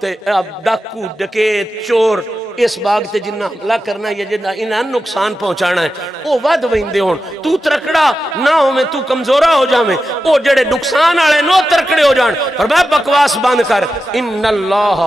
تے اب ڈاکو ڈکے چور۔ اس باغ تے جنہ حملہ کرنا یا جنہ انہاں نقصان پہنچانا ہے او ود ویندے ہون۔ تو ترکڑا نہ ہو میں تو کمزورا ہو جا میں او جڑے نقصان آلے نو ترکڑے ہو جان۔ پر میں بکواس باندھ کر۔ ان اللہ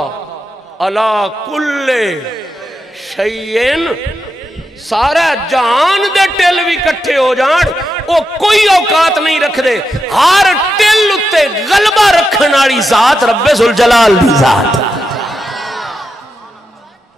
علا کل شیئن، سارا جہان دے ٹل بھی کٹھے ہو جان۔ او کوئی اوقات نہیں رکھ دے ہر ٹل اتے غلبہ رکھن والی ذات رب ذوالجلال دی ذات۔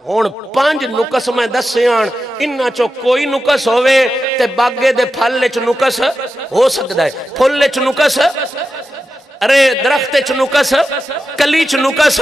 ہون پانچ نکس میں دسے آن انہا چو کوئی نکس ہوئے تے باگے دے پھل لچ نکس ہو سکتا ہے پھل لچ نکس ارے درخت چنکس کلی چنکس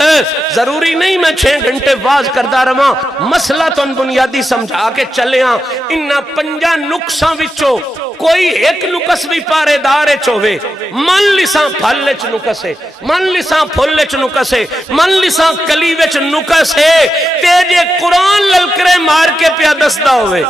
ضروری نہیں میں چھے گھنٹے باز کردہ رہا مسئلہ تو ان بنیادی سمجھا کے چلے ہاں انہا پنجا نکساں وچو کوئی ایک نکس بھی پارے دارے چوہے من لساں پھل لچ نکسے من لساں پھل لچ نکسے من لساں کلی وچ نکسے تیجے قرآن للکرے مار کے پیا دستہ ہوئے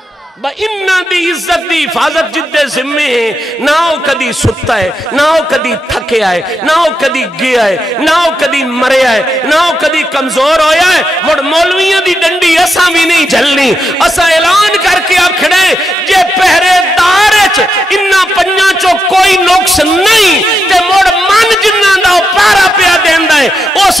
با انہ دی عزت دی حفاظت جدے ذمہ ہیں۔ نہ او کدی ستا ہے، نہ او کدی تھکے آئے، نہ او کدی گیا ہے، نہ او کدی مرے آئے، نہ او کدی کمزور ہویا ہے۔ مڑ مولویاں دی ڈنڈی اسا بھی نہیں جھلنی۔ اسا اعلان کر کے آکھڑے جے پہرے دارچ انہ پنجا چو کوئی نقص نہیں۔ تے مڑ من جنہ دا پارا پیا دیندہ ہے، اس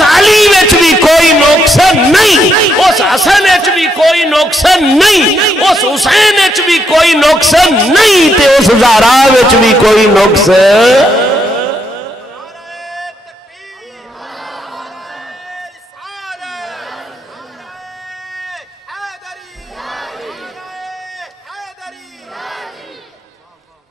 علی وچ بھی نہیں، اس حسن وچ بھی کوئی نقص نہیں، اس حسین وچ بھی کوئی نقص نہیں، تے اس زارا وچ بھی کوئی نقص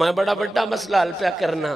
میں بڑا بڑا مسئلہ حل پیا کرنا۔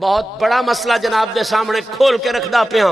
بہت بڑا مسئلہ جناب دے سامنے کھول کے رکھ دا پیا۔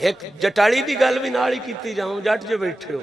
ایک جٹاڑی دی گل بھی ناڑی کیتی جاؤں جٹ جو بیٹھے ہو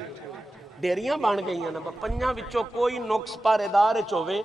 ڈیریاں بان گئی ہیں نا پنجا وچوں کوئی نقص پارے دار چوے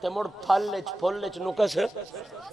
تے مڑ پھل لچ پھل لچ نقص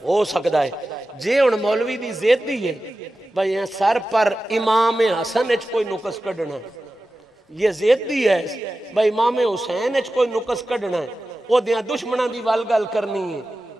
ہو سکتا ہے جے ان مولوی دی زید دی ہے بھئی یہ سر پر امام حسن اچ کوئی نقص کڑنا ہے یہ زید دی ہے بھئی امام حسین اچ کوئی نقص کڑنا ہے وہ دیاں دشمنہ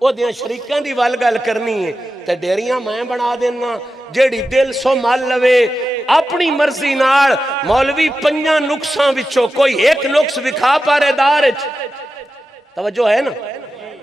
دی والگل وہ دیاں شریکان دی وال گل کرنی ہے تے ڈیریاں میں بنا دینا جیڑی دل سو مال لوے اپنی مرضی نار مولوی پنجا نقصان بچو کوئی ایک نقص وکھا پارے دارج توجہ ہے نا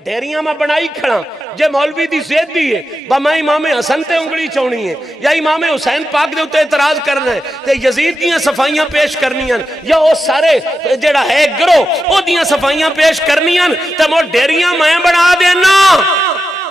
ڈیریاں میں بنائی کھڑا۔ جے مولوی دی زید دی ہے۔ با میں امام حسن تے انگلی چونی ہے۔ یا امام حسین پاک دے ہوتے اعتراض کرنا ہے تے یزید دیاں صفائیاں پیش کرنی ہیں۔ یا وہ سارے جڑا ہے گرو وہ دیاں صفائیاں پیش کرنی ہیں۔ تے مو ڈیریاں میں بنا دینا۔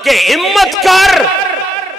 کہ ہمت کر،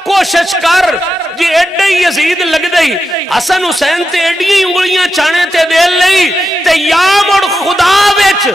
کوشش کر۔ جی ایڈے ہی یزید لگ دئی حسن حسین تے ایڈی ہی انگلیاں چانے تے دے لئی۔ تے یا مڑ خدا وچ۔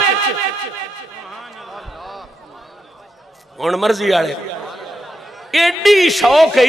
ہن مرضی آڑے ایڈی شوق ہے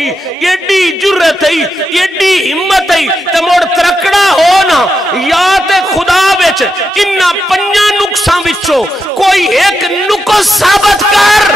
ایڈی جرت ہے ایڈی ہمت ہے تے موڑ ترکڑا ہونا یا تے خدا وچ انہا پنجا نقصان وچو کوئی ایک نقص ثابت کر۔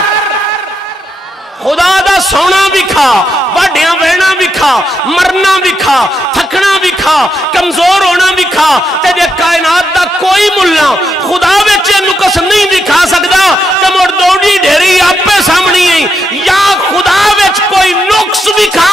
خدا دا سونا بھی کھا وڈیاں وینا بھی کھا، مرنا بھی کھا، تھکنا بھی کھا، کمزور ہونا بھی کھا، تے جے کائنات دا کوئی ملنا، خدا وچے نکس نہیں دکھا سکدا، تے مڑ دوڑی ڈھیری آپے سامنی ہیں یا خدا وچ کوئی نقص بھی کھا،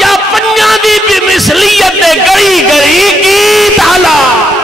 یا پنجا دی بھی مثلیت گئی گئی کی تالا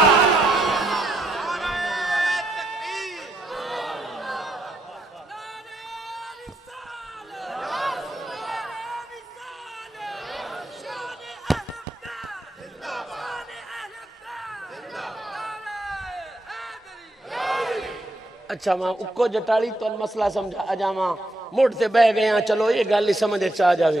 اچھا ماں، اکو جٹالی تو مسئلہ سمجھا جاما موڑ تے بہ گئے ہیں، چلو یہ گالی سمجھے چاہ اچھا جاوے۔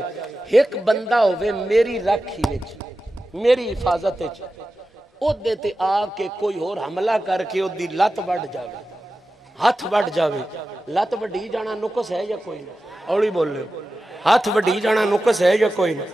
ایک بندہ ہوئے میری رکھی وچ، میری حفاظت وچ۔ او دیتے آ کے کوئی اور حملہ کر کے او دی لت بڑھ جاوے ہاتھ بڑھ جاوے۔ لت بڑھی جانا نکس ہے یا کوئی نہ؟ اوڑی بول لے۔ ہاتھ بڑھی جانا نکس ہے یا کوئی نہ؟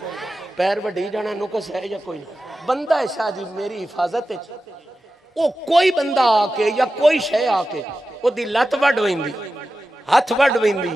پیر بڑھی جانا نکس ہے یا کوئی نہ؟ بندہ ہے شاہ جی میری حفاظت وچ۔ او کوئی بندہ آ کے یا کوئی شے آ کے او دی لت وڈ ویندی ہاتھ وڈ ویندی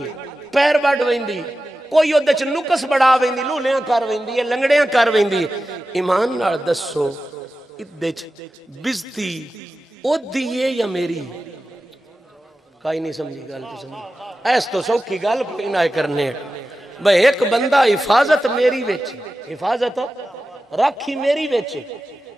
پیر وڈ ویندی کوئی او دچ نکس بڑا ویندی لولیاں کر ویندی ہے لنگڑیاں کر ویندی ایمان نال دسو ادچ بزتی او دیئے یا میری کائی نہیں سمجھی گل تو سمجھی ایس تو سوکھی گل کوئی نہ کرنے بھئی ایک بندہ حفاظت میری ویچ حفاظت رکھی میری ویچ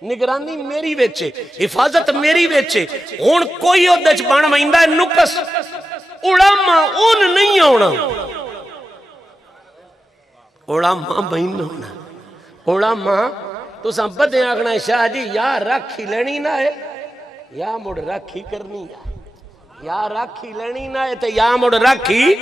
نگرانی میری ویچے حفاظت میری ویچے ہون کوئی او دچ بان مہندہ ہے، نکس۔ اڑا ماں اون نہیں ہونا اڑا ماں بہن ہونا۔ اڑا ماں تو سمپتے آگنا شاہ جی یا رکھی لینی نہ ہے۔ یا مڑ رکھی کرنی ہے۔ یا رکھی لینی نہ ہے تے یا مڑ رکھی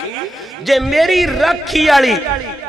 جے میری رکھی آلی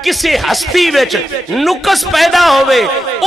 کسی ہستی وچ نکس پیدا ہوئے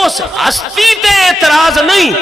اس ہستی تے اعتراض نہیں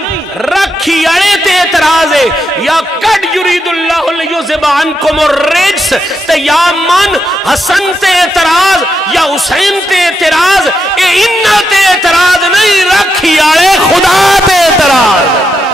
رکھی آلے تے اعتراض ہے، یا کڈ یرید اللہ لیوزب عنکم الرجس، تے یا من حسن تے اعتراض، یا حسین تے اعتراض، اے انہ تے اعتراض نہیں رکھی آلے خدا تے اعتراض۔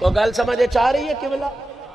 وہ گل سمجھے چاہ رہی ہے کبلا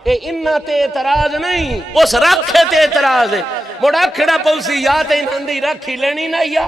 اے انہ تے اعتراض نہیں۔ اس رکھے تے اعتراض ہے۔ مڑا کھڑا پوسی، یا تے انہاں دی رکھی لینی نہ، یا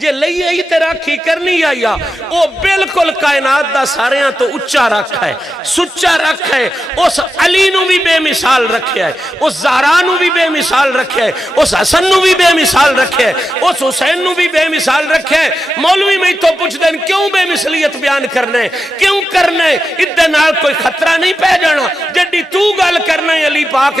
جے لئی آئی تے راکھی کرنی آئی او بلکل کائنات دا ساریاں تو اچھا رکھا ہے، سچا رکھا ہے۔ اس علی نو بھی بے مثال رکھے ہے اس زہرانو بھی بے مثال رکھے ہے اس حسن نو بھی بے مثال رکھے ہے اس حسین نو بھی بے مثال رکھے ہے مولوی میں تو پوچھ دیں کیوں بے مثلیت بیان کرنے کیوں کرنے ادھے نال کوئی خطرہ نہیں پہ جانا۔ جڈی تو گل کرنا ہے علی پاک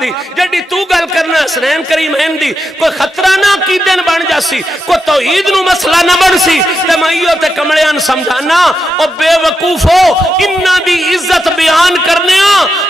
دی جڈی تو گل کرنا ہے حسنین کریم دی، کوئی خطرہ نہ کی دن بن جاسی، کوئی توحید نو مس مسئلہ نہ بن سی۔ تے مائیو تے کمڑیاں سمجھانا۔ او بے وقوفو انہ دی عزت بیان کرنے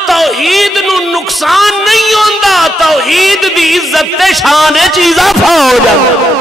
توحید نو نقصان نہیں ہوندہ توحید دی عزت تے شان چیزہ پھا ہو جاتا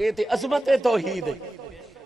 یہ تے عظمت توحید ہے۔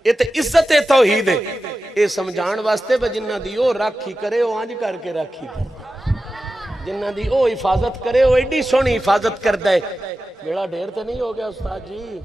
یہ تے عزت توحید ہے۔ یہ سمجھان واسطے بجنہ دیو رکھی کرے وہ آنج کر کے رکھی کرے۔ جنہ دی او حفاظت کرے او ایڈی سونی حفاظت کر دے میرا ڈھیر تے نہیں ہو گیا استاد جی۔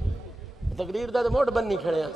تقریر دا موٹ بننی کھڑے ہیں۔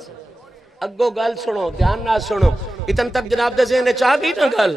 اگو گل سنو دھیان نہ سنو۔ اتن تک جناب دے ذہن چاہ گئی نا گل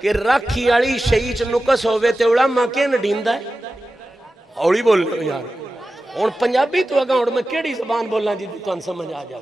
کہ رکھی آڑی شہیچ نکس ہوئے تے اڑا ماں کے نڈیندہ ہے؟ اوڑی بول ہو یار۔ اور پنجابی تو اگا اور میں کیڑی زبان بولنا جی تو ان سمجھ آ جاؤ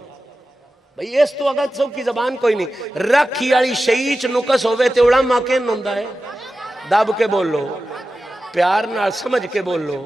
بھئی اس تو اگا سو کی زبان کوئی نہیں۔ رکھی آڑی شہیچ نکس ہوئے تے اڑا ماں کے نندہ ہے؟ دب کے بولو پیار نال سمجھ کے بولو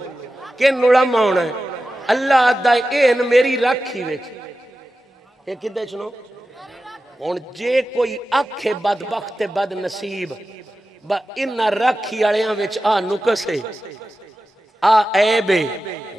کہ نڑا ماؤنا ہے اللہ آدھا این میری رکھی ویچ یہ کدھے چنو ان جے کوئی اکھے بدبخت بد نصیب با انہ رکھی اڑیاں ویچ آ نکسے آ عیبے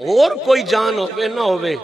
اور کوئی جان ہوئے نہ ہوئے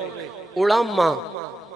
اڑاما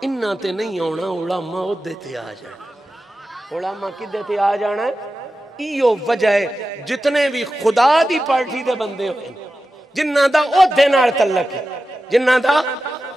انہ تے نہیں ہونا اڑاما او دیتے آ جائے اڑاما کدھے تے آ جانا ہے ایو وجہ ہے جتنے بھی خدا دی پارٹی دے بندے ہوئے ہیں جنہ دا او دینار تلک ہے جنہ دا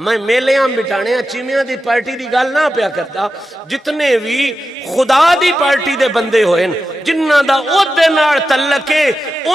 میں میلیاں بٹھانے چیمیاں دی پارٹی دی گال نہ پیا کرتا، جتنے بھی خدا دی پارٹی دے بندے ہوئے ہیں جنہ دا او دینار تلک ہے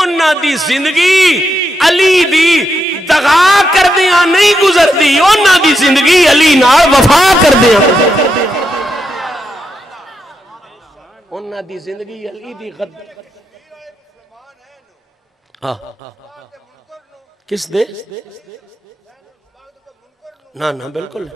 انہ دی زندگی علی دی دغا کر دیا نہیں گزر دی انہ دی زندگی علی نار وفا کر دیا دی زندگی علی دی غد ہاں. کس دے؟ نا نا بالکل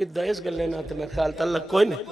ادھا اس گلے نا تے میں خیال تعلق کوئی نہیں.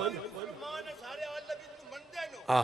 ہاں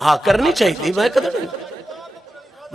ہاں کرنی چاہیے تھی میں قدر نہیں؟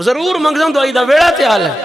ضرور منگزم دعائی دا ویڑا تیال ہے.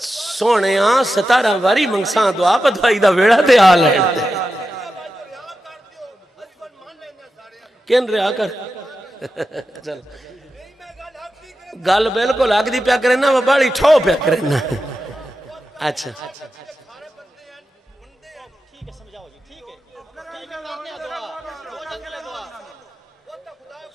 سونے ہاں ستارہ واری منگسان دعا پا دعائی دا ویڑا تیال ہے۔ کین رہا کر۔ چل گال بلکل آگ دی پیا کرنا وہ بڑی ٹھو پیا کرنا اچھا۔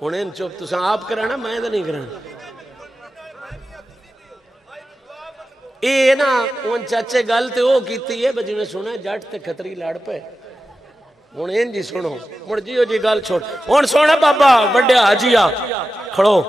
انہیں چوپ تو ساں آپ کرانا، میں تو نہیں کرانا۔ اے نا ان چاچے گل تے او کیتی ہے بجی میں سنا جٹ تے خطری لڑ پہ ہوں این جی سنو مڑ جیو جی گل چھوڑ ہوں سونا بابا وڈیا حجیا کھڑو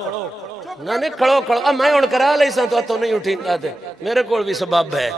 نہ نہیں کھڑو کھڑو میں ہوں کرا لئی سا تو تو نہیں اٹھی دے میرے کول بھی سبب ہے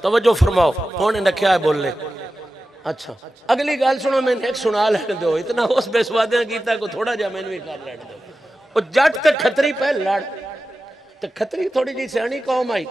توجہ فرماؤ ہوں نے رکھیا ہے بول لے اچھا اگلی گل سنو میں ایک سنا لینے دو اتنا اس بے سوادیاں کیتا کو تھوڑا جا میں نے بھی کر لینے دو وہ جٹ تے کھتری پہ لڑ تے کھتری تھوڑی جی سیانی قوم آئی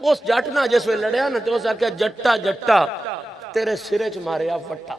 اس جٹ نہ جس میں لڑیا نا تو اس آکے جٹا جٹا تیرے سرے چ مارے آپ وٹا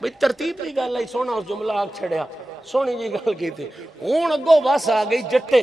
بھئی ترتیب دی گل آئی سونا اس جملہ آگ چھڑیا۔ سونی جی گل کی تھی، ہون اگو بس آ جٹے۔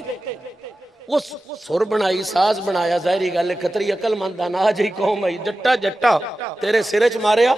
اس سر بنائی، ساز بنایا، ظاہری گل کتری عقل مندان آ جی قوم آئی جٹا جٹا، تیرے سرچ ماریا،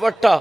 وٹا۔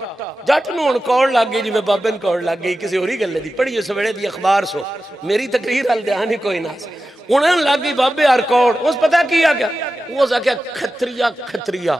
جٹ نون کوڑ لگ گئی جی میں بابن کوڑ لگ گئی، کسی ہوری گلے دی۔ پڑھی اس ویڑے دی اخبار سو۔ میری تقریر دیا دیانی کوئی ناس انہیں لگ گئی، بابے ہر کوڑ اس پتہ کیا کیا وہ اس آکیا کھتریا کھتریا،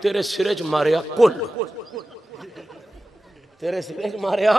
تیرے سرچ ماریا کل۔ تیرے سرے ماریا،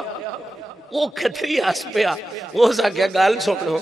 وہ کتری ہس پیا۔ وہ سا کیا گل سنو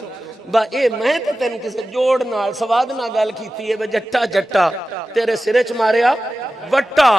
با، اے میں تے تن کسے جوڑ نال، سواد نال گل کیتی ہے، بے جٹا جٹا۔ تیرے سرے چ ماریا، وٹا۔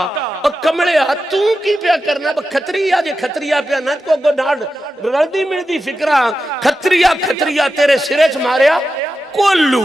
او کمڑیا تو کی پیا کرنا؟ با، کھتریا جے کھتریا پیا نہ کو گو ڈاڑ رلدی ملدی فکراں۔ کھتریا کھتریا تیرے سرے چ ماریا، کولو۔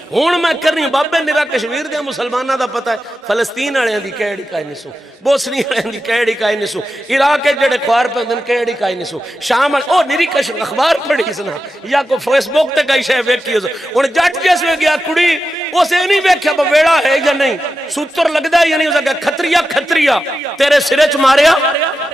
ہون میں کرنی بابے میرا کشمیر دیا مسلمانہ دا پتا ہے۔ فلسطین آڑے ہیں دی کیڑی کائی نیسو بوسنی آڑے ہیں دی کیڑی کائی نیسو عراق ہے جڑے خوار پہ دن کیڑی کائی نیسو شام آڑے او نیری کشم اخبار پڑی سنا ہاں۔ یا کو فیس بوک تے کئی شے ویکھی ہو انہیں جٹ جیس میں گیا کڑی، اسے نہیں با بویڑا ہے یا نہیں۔ سوتر لگدا ہے یا نہیں؟ اسے کھتریا کھتریا۔ تیرے سرے ماریا؟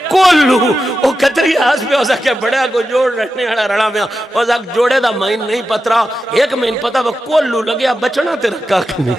کولو۔ او کھتریا پہ، اسے کہ بڑا کو جوڑ رہنے والا رڑا میں ہاں۔ اسے جوڑے دا نہیں پترا۔ ایک مین پتا وہ کولو لگے ٹوکیا بچنا تے رکھا کنے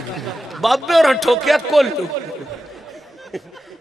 بابے اور ٹوکیا کل۔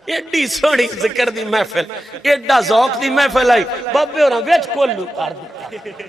ایڈی سوڑی ذکر دی محفل، ایڈا زوک دی محفل آئی۔ بابے اور ویچ کل کار دی۔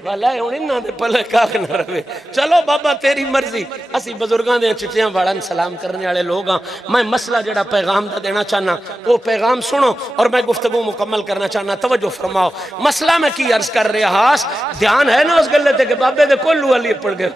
والا ہے انہیں نہ دے پلے کاک نہ روے چلو بابا، تیری مرضی۔ اسی بزرگان دے چٹیاں وڑن سلام کرنے آلے لوگ ہاں۔ میں مسئلہ جڑا پیغام دا دینا چاہنا، وہ پیغام سنو اور میں گفتگو مکمل کرنا چاہنا۔ توجہ فرماؤ۔ مسئلہ میں کی عرض کر رہا ہاں دھیان ہے نا اس گلے تھے کہ بابے دے کل کلو علی پڑ گئے۔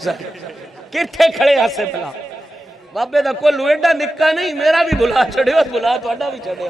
کتھے کھڑے ہسے بلا بابے دا کوئی لوئیڈا نکا نہیں میرا بھی بلا چڑے بلا تو بھی چڑے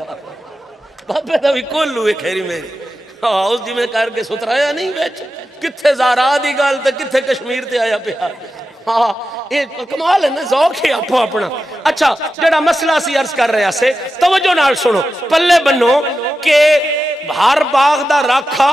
بابے دا بھی کوئی لوئے کھیری میری اس جی میں کر کے سترایا نہیں بیچ کتھے زارا دی گال تے کتھے کشمیر تے آیا پیار کمال ہے نا ذوق ہے اپو اپنا اچھا جڑا مسئلہ سی عرض کر رہا سے توجہ نال سنو پلے بنو کہ ہر باغ دا راکھا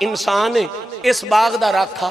انسان ہے اس باغ دا راکھا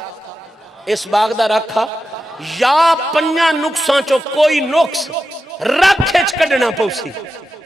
اس باغ دا راکھا یا پنیا نقصان چو کوئی نقص رکھ اچ پوسی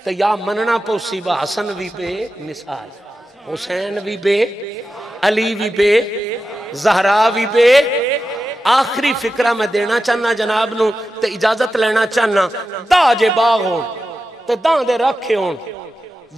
تو یا مننا پوسی با حسن بھی بے مثال، حسین بھی بے، علی بھی بے، زہرا بھی بے۔ آخری فکرہ میں دینا چاہنا جناب نو تے اجازت لینا چاہنا، دا جے باغ ہون تے داں دے رکھے ہون۔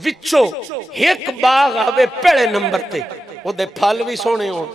وچو ایک باغ آوے پہلے نمبر تے، او دے پھل بھی سونے ہون،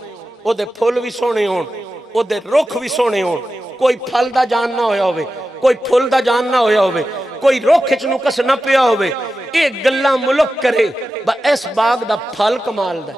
او دے پھول بھی سونے ہون۔ او دے رخ بھی سونے ہون کوئی پھل دا جان نہ ہویا ہوئے کوئی پھل دا جان نہ ہویا ہوئے کوئی رخ چنو کس نہ پیا ہوئے اے گلہ ملک کرے با اس باغ دا پھل کمال دا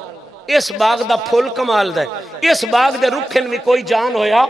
اس باغ دا پھل کمال دا اس باغ دے رکھن بھی کوئی جان ہویا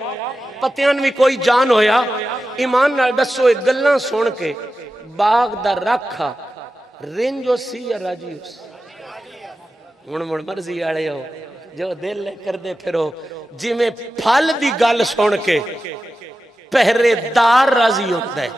پتیان بھی کوئی جان ہویا ایمان نال دسو گلہ سن کے باغ دا رکھا رنجو سی یا راجیو سی مڑ مڑ مرضی آڑے ہو جو دل لے کر دے پھر ہو جی میں پھل دی گل سن کے پہرے دار راضی ہوتا ہے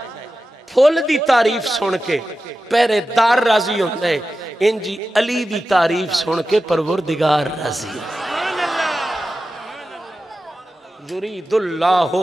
پھول دی تعریف سن کے پہرے دار راضی ہوتا ہے۔ انجی علی دی تعریف سن کے پروردگار راضی ہوتا ہے۔ یرید اللہ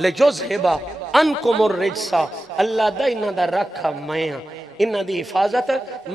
لجزہبا انکم الرجسا اللہ دا انہاں دا رکھا میں انہاں دی حفاظت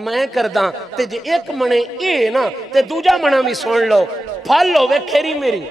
میں کرداں۔ تے جے ایک منے اے نا، تے دوجا منا بھی سن لو، پھل ہوے کھیری میری۔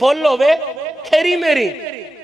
ਫੁੱਲ ਹੋਵੇ, ਖੇਰੀ ਮੇਰੀ।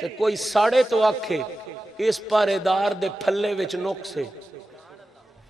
ਤੇ ਕੋਈ ਸਾੜੇ ਤੋਂ ਆਖੇ, ਇਸ ਪਾਰੇਦਾਰ ਦੇ ਫੱਲੇ ਵਿੱਚ ਨੁਕਸ ਹੈ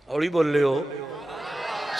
ਹੌਲੀ ਬੋਲਿਓ।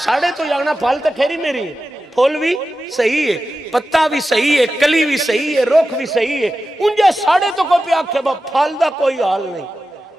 ਸਾੜੇ ਤੋਂ ਜਾਣਾ ਫਲ ਤਾਂ ਖੇਰੀ ਮੇਰੀ ਫੁੱਲ ਵੀ ਸਹੀ ਹੈ ਪੱਤਾ ਵੀ ਸਹੀ ਹੈ ਕਲੀ ਵੀ ਸਹੀ ਹੈ ਰੁੱਖ ਵੀ ਸਹੀ ਹੈ ਉਂਝੇ ਸਾੜੇ ਤੋਂ ਕੋ ਆਖੇ ਬਾ ਫਲ ਦਾ ਕੋਈ ਹਾਲ ਨਹੀਂ।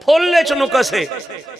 ਫੁੱਲ ਵਿੱਚ ਨੁਕਸੇ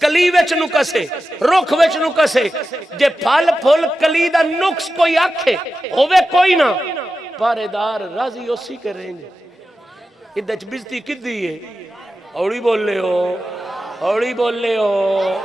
ਕਲੀ ਵਿੱਚ ਨੁਕਸੇ ਰੁੱਖ ਵਿੱਚ ਨੁਕਸੇ ਜੇ ਫਲ ਫੁੱਲ ਕਲੀ ਦਾ ਨੁਕਸ ਕੋਈ ਆਖੇ, ਹੋਵੇ ਕੋਈ ਨਾ। پارے دار راضی اسی کریں گے۔ ادھا بزتی کت دیئے اوڑی بول لے ہو، اوڑی بول لے ہو،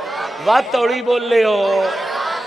وات اوڑی بول لے ہو۔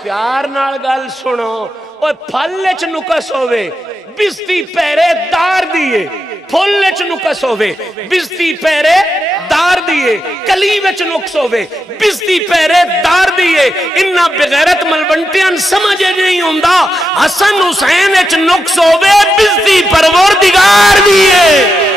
پیار نال سنو اوہ پھلے چ نکس ہوئے بزتی پیرے دار دیئے ਫੁੱਲ ਵਿੱਚ ਨੁਕਸ ਹੋਵੇ ਬਿਜ਼ਤੀ ਪਹਿਰੇਦਾਰ ਦੀ ਏ ਕਲੀ ਵਿੱਚ ਨੁਕਸ ਹੋਵੇ ਬਿਜ਼ਤੀ ਪਹਿਰੇਦਾਰ ਦੀ ਏ ਇੰਨਾ ਬਗੈਰਤ ਮਲਵੰਟਿਆਂ ਸਮਝ ਨਹੀਂ ਹੁੰਦਾ ਹਸਨ ਹੁਸੈਨ ਵਿੱਚ ਨੁਕਸ ਹੋਵੇ ਬਿਜ਼ਤੀ ਪਰਵਰਦਿਗਾਰ ਦੀ ਏ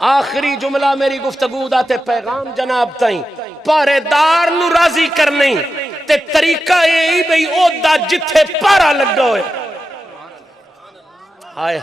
آخری جملہ میری گفتگو دا تے پیغام جناب تائیں۔ پارے دار نو راضی کرنے، تے طریقہ یہی بھئی او دا جتھے پارا لگا ہوئے۔ آئے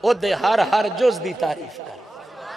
او دے ہر ہر جز دی تعریف کر۔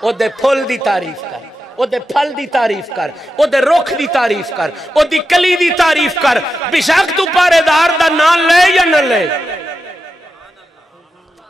او دے پھل دی تعریف کر۔ او دے پھل دی تعریف کر۔ او دے رخ دی تعریف کر۔ او دی کلی دی تعریف کر۔ بشک تو پارے دار دا نام لے یا نہ لے؟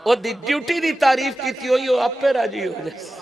وہ دی ڈیوٹی دی تعریف کی تھی ہوئی او آپ پہ راجی ہو جائے۔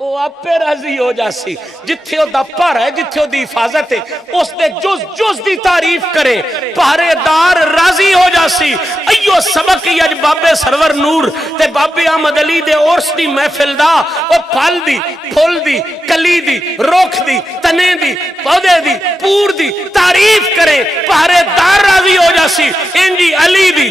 وہ آپ پہ راضی ہو جاسی جتھے وہ دا پر ہے، جتھے وہ دی حفاظت ہے، اس دے جز جز دی تعریف کرے۔ پہرے دار راضی ہو جاسی ایو سبق یج بابے سرور نور تے بابے آمد علی دے عرص دی محفل دا۔ وہ پھل دی پھول دی، کلی دی روک دی، تنے دی، پودے دی، پور دی تعریف کرے۔ پہرے دار راضی ہو جاسی انجی علی دی،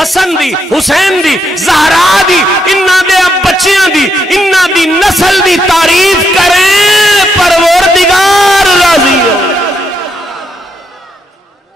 حسن دی، حسین دی، زہرا دی انہ دے اب بچیاں دی انہ دی نسل دی تعریف تعریف کریں، پروردگار راضی ہو۔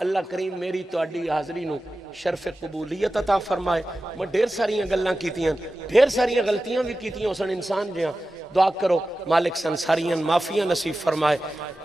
اللہ کریم میری تو اڈی حاضری نو شرف قبولیت عطا فرمائے۔ میں ڈھیر ساری گلاں کیتیاں، ڈھیر ساری غلطیاں بھی کیتیاں اسن انسان جہاں دعا کرو، مالک سنساریاں معافیاں نصیب فرمائے۔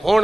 ہون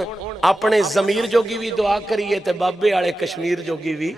اپنے ضمیر جوگی بھی دعا کریے تے بابے آڑے کشمیر جوگی بھی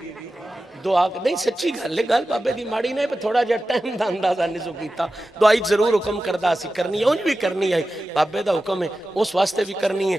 دعا نہیں، سچی گل ہے، گل بابے دی ماڑی نہیں تھوڑا جا ٹائم دا اندازہ نہیں سو کیتا۔ دعائی ضرور حکم کردہ سی، کرنی ہے انج بھی کرنی ہے۔ بابے دا حکم ہے، اس واسطے بھی کرنی ہے۔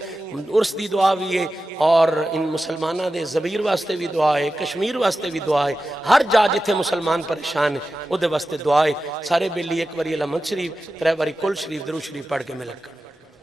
عرص دی دعا بھی ہے، اور ان مسلمانہ دے زبیر واسطے بھی دعا ہے، کشمیر واسطے بھی دعا ہے۔ ہر جا جتھے مسلمان پریشان ہے او دے واسطے دعا ہے۔ سارے بیلی ایک باری علامت شریف، ترے باری کل شریف درو شریف پڑھ کے ملک کر قل هو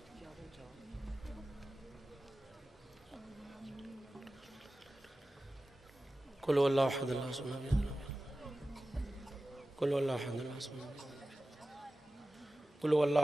الله احد الله الصمد لم يلد قل هو الله احد الله الصمد قل هو الله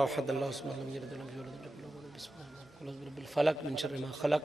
احد الله الصمد لم يلد ولم يولد ولم يكن له بسم الله قل اعوذ برب الفلق من شر ما خلق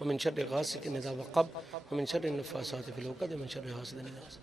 ومن شر غاسق اذا وقب ومن شر النفاثات في العقد ومن شر حاسد اذا حسد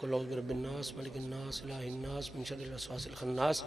قل اعوذ برب الناس ملك الناس اله الناس، من شر الوسواس الخناس.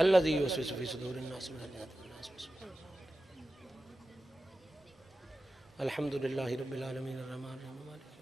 الذي يوسوس في صدور الناس من الجنة والناس. الحمد لله رب العالمين الرحمن الرحيم مالك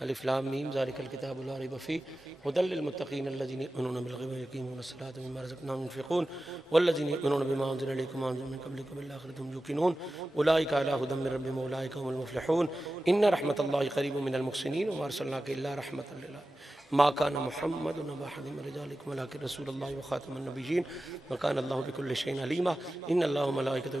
الف لام میم، ذالک الکتاب لا ریب فیہ هدى للمتقین الذين يؤمنون بالغیب ويقيمون الصلاة مما رزقناهم ينفقون والذين يؤمنون بما انزل اليكم وانزل من قبلكم بالاخره هم يوقنون اولئك على هدى من ربهم واولئك هم المفلحون۔ ان رحمت الله قریب من المحسنين وما ارسلناك الا رحمة للعالمين ما كان محمد نبا احد من رجالكم، ولكن رسول الله وخاتم النبيين. وكان الله بكل شيء عليما. ان الله وملائكته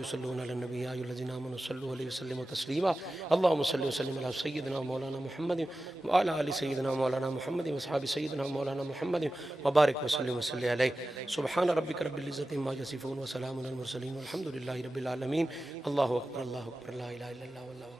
يصلون على النبي، يا ايها الذين امنوا صلوا عليه وسلموا تسليما. اللهم صل وسلم على سيدنا ومولانا محمد وعلى ال سيدنا ومولانا محمد واصحاب سيدنا ومولانا محمد. وبارك وسلم وسلم عليه. سبحان ربك رب العزه عما يصفون وسلام على المرسلين، والحمد لله رب العالمين. الله اكبر الله اكبر لا اله الا الله، والله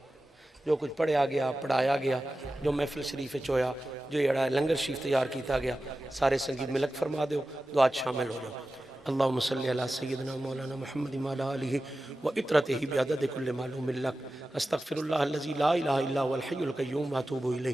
جو کچھ پڑھیا گیا، پڑھایا گیا، جو محفل شریف چویا جو یہ لنگر شریف تیار کیتا گیا، سارے سنگیت ملک فرما دیو دعات شامل اچھا ہو جاؤ۔ اللہم صلی اللہ سیدنا مولانا محمد مالا علیہ و اطرتہ بیعدد کل معلوم اللہ استغفر اللہ اللذی لا الہ الا هو الحی القیوم واتوبو الیہ۔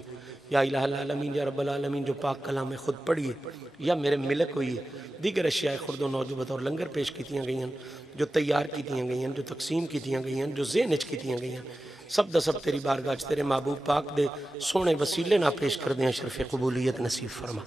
یا الہ العالمین، یا رب العالمین، جو پاک کلام خود پڑھئے یا میرے ملک ہوئی ہے۔ دیگر اشیاء خرد و نوجبت اور لنگر پیش کیتیاں گئی ہیں جو تیار کیتیاں گئی ہیں، جو تقسیم کیتیاں گئی ہیں، جو زینچ کیتیاں گئی ہیں۔ سب دا سب تیری بارگاہ تیرے محبوب پاک دے سونے وسیلے نہ پیش کر دیں، شرف قبولیت نصیب فرما۔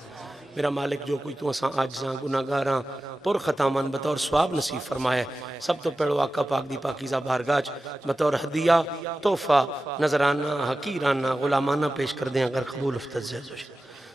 میرا مالک، جو کوئی تو اساں آجزاں، گناہگاراں پر ختامان بطور سواب نصیب فرمائے۔ سب تو پیڑو آقا پاک دی پاکیزہ بارگاہ بطور حدیہ توفہ نظرانہ، حقیرانہ، غلامانہ پیش کر دیں، اگر قبول افتد زیز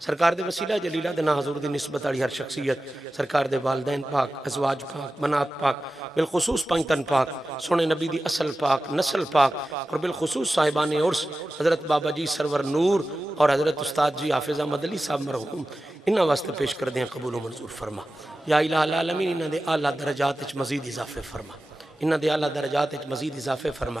سرکار دے وسیلہ جلیلہ دے حضور دی نسبت آڑی ہر شخصیت، سرکار دے والدین پاک، ازواج پاک، منات پاک، بالخصوص پنگتن پاک، سونے نبی دی اصل پاک، نسل پاک اور بالخصوص صاحبان عرص حضرت بابا جی سرور نور اور حضرت استاد جی حافظہ مدلی صاحب مرحوم انہا واسطے پیش کر دیں قبول و منظور فرما۔ یا الہ العالمین انہا دے اعلیٰ درجات اچ مزید اضافے فرما۔ انہا دے اعلیٰ درجات اچ مزید اضافے فرما۔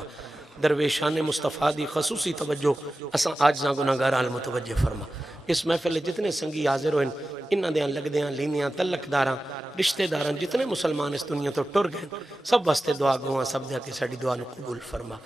درویشان مصطفیٰ دی خصوصی توجہ، اساں آج زاں گناہگار عالم متوجہ فرما۔ اس محفل جتنے سنگی حاضر ہوئے انہ دیاں لگ دیاں لینیاں تلک داراں، رشتہ داراں، جتنے مسلمان اس دنیا تو ٹر گئے، سب واسطے دعا گواں، سب دیا کہ ساڑی دعا نو قبول فرما۔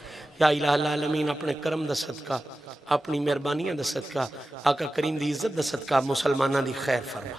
یا الہ العالمین، اپنے کرم دا صدقہ، اپنی مہربانیاں دا صدقہ، آقا کریم دی عزت دا صدقہ مسلمانہ دی خیر فرما۔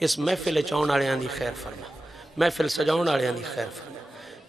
اس محفل چاؤن آڑیاں دی خیر فرما۔ محفل سجاؤن آڑیاں دی خیر فرما۔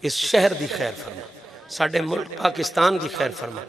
اس شہر دی خیر فرما۔ ساڑھے ملک پاکستان دی خیر فرما،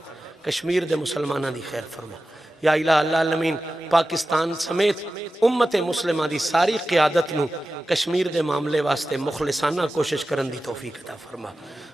کشمیر دے مسلمانہ دی خیر فرما۔ یا الہ اللہ علمین پاکستان سمیت امت مسلمہ دی ساری قیادت نو کشمیر دے معاملے واسطے مخلصانہ کوشش کرن دی توفیق عطا فرما۔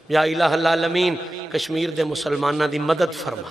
یا الہ اللہ علمین کشمیر دے مسلمانہ دی مدد فرما۔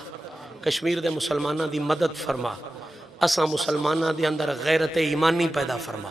کشمیر دے مسلمانہ دی مدد فرما۔ اسا مسلمانہ دی اندر غیرت ایمانی پیدا فرما۔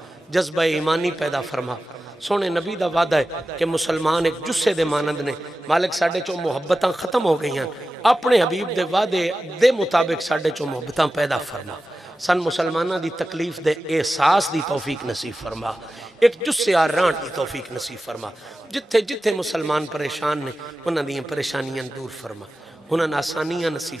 جذبہ ایمانی پیدا فرما۔ سونے نبی دا وعدہ ہے کہ مسلمان ایک جسے دے مانند نے۔ مالک ساڑھے چو محبتاں ختم ہو گئی ہیں اپنے حبیب دے وعدے دے مطابق ساڑھے چو محبتاں پیدا فرما۔ سن مسلمانہ دی تکلیف دے احساس دی توفیق نصیب فرما۔ ایک جسے آران دی توفیق نصیب فرما۔ جتھے جتھے مسلمان پریشان نے، انہاں دی پریشانیاں دور فرما۔ انہاں آسانیاں نصیب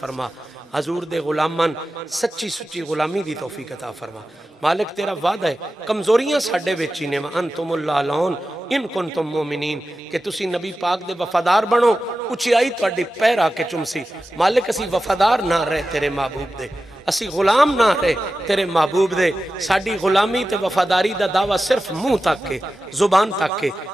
فرما۔ حضور دے غلامان سچی سچی غلامی دی توفیق عطا فرما۔ مالک تیرا وعدہ ہے، کمزوریاں ساڑھے ویچی نے وَأَنْتُمُ اللَّهَ لَعُونَ ان کنتم مومنین، کہ تسی نبی پاک دے وفادار بنو اچھی آئی تو اڈی پیر آکے چمسی مالک، اسی وفادار نہ رہے تیرے محبوب دے۔ اسی غلام نہ رہے تیرے محبوب دے۔ ساڑھی غلامی تے وفاداری دا دعویٰ صرف منہ تک کے، زبان تک کے۔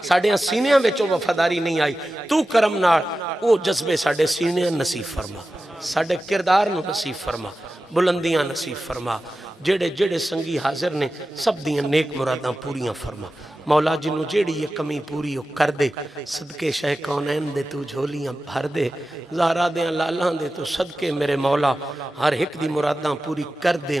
ساڑھے سینیاں ویچو وفاداری نہیں آئی۔ تو کرم نار او جذبے ساڑھے سینیاں نصیب فرما۔ ساڑھے کردار نو نصیب فرما۔ بلندیاں نصیب فرما۔ جڑے جڑے سنگی حاضر نے سب دیاں نیک مراداں پوریاں فرما۔ مولا جنو جیڑی یہ کمی پوری ہو کر دے، صدقے شہ کونین دے تو جھولیاں بھر دے زارا دیاں لالاں دے تو صدقے میرے مولا، ہر ایک دی مراداں پوری کر دے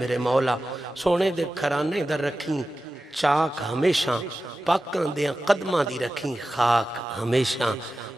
میرے مولا۔ سونے دے کھرانے در رکھیں چاک ہمیشہ پاکاں دیاں قدمہ دی رکھیں خاک ہمیشہ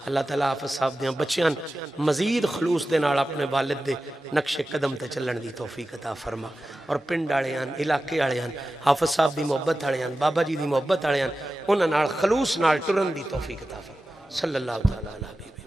اللہ تعالیٰ حافظ صاحب دیاں بچیاں مزید خلوص دے نال اپنے والد دے نقش قدم تے چلن دی توفیق عطا فرما۔ اور پنڈ والے ہیں علاقے والے ہیں حافظ صاحب دی محبت والے ہیں بابا جی دی محبت والے ہیں انہاں نال خلوص نال ٹرن دی توفیق عطا فرما۔ صلی اللہ تعالیٰ علیہ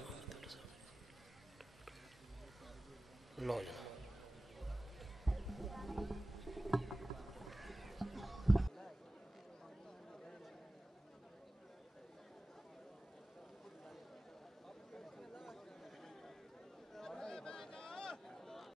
وسلم۔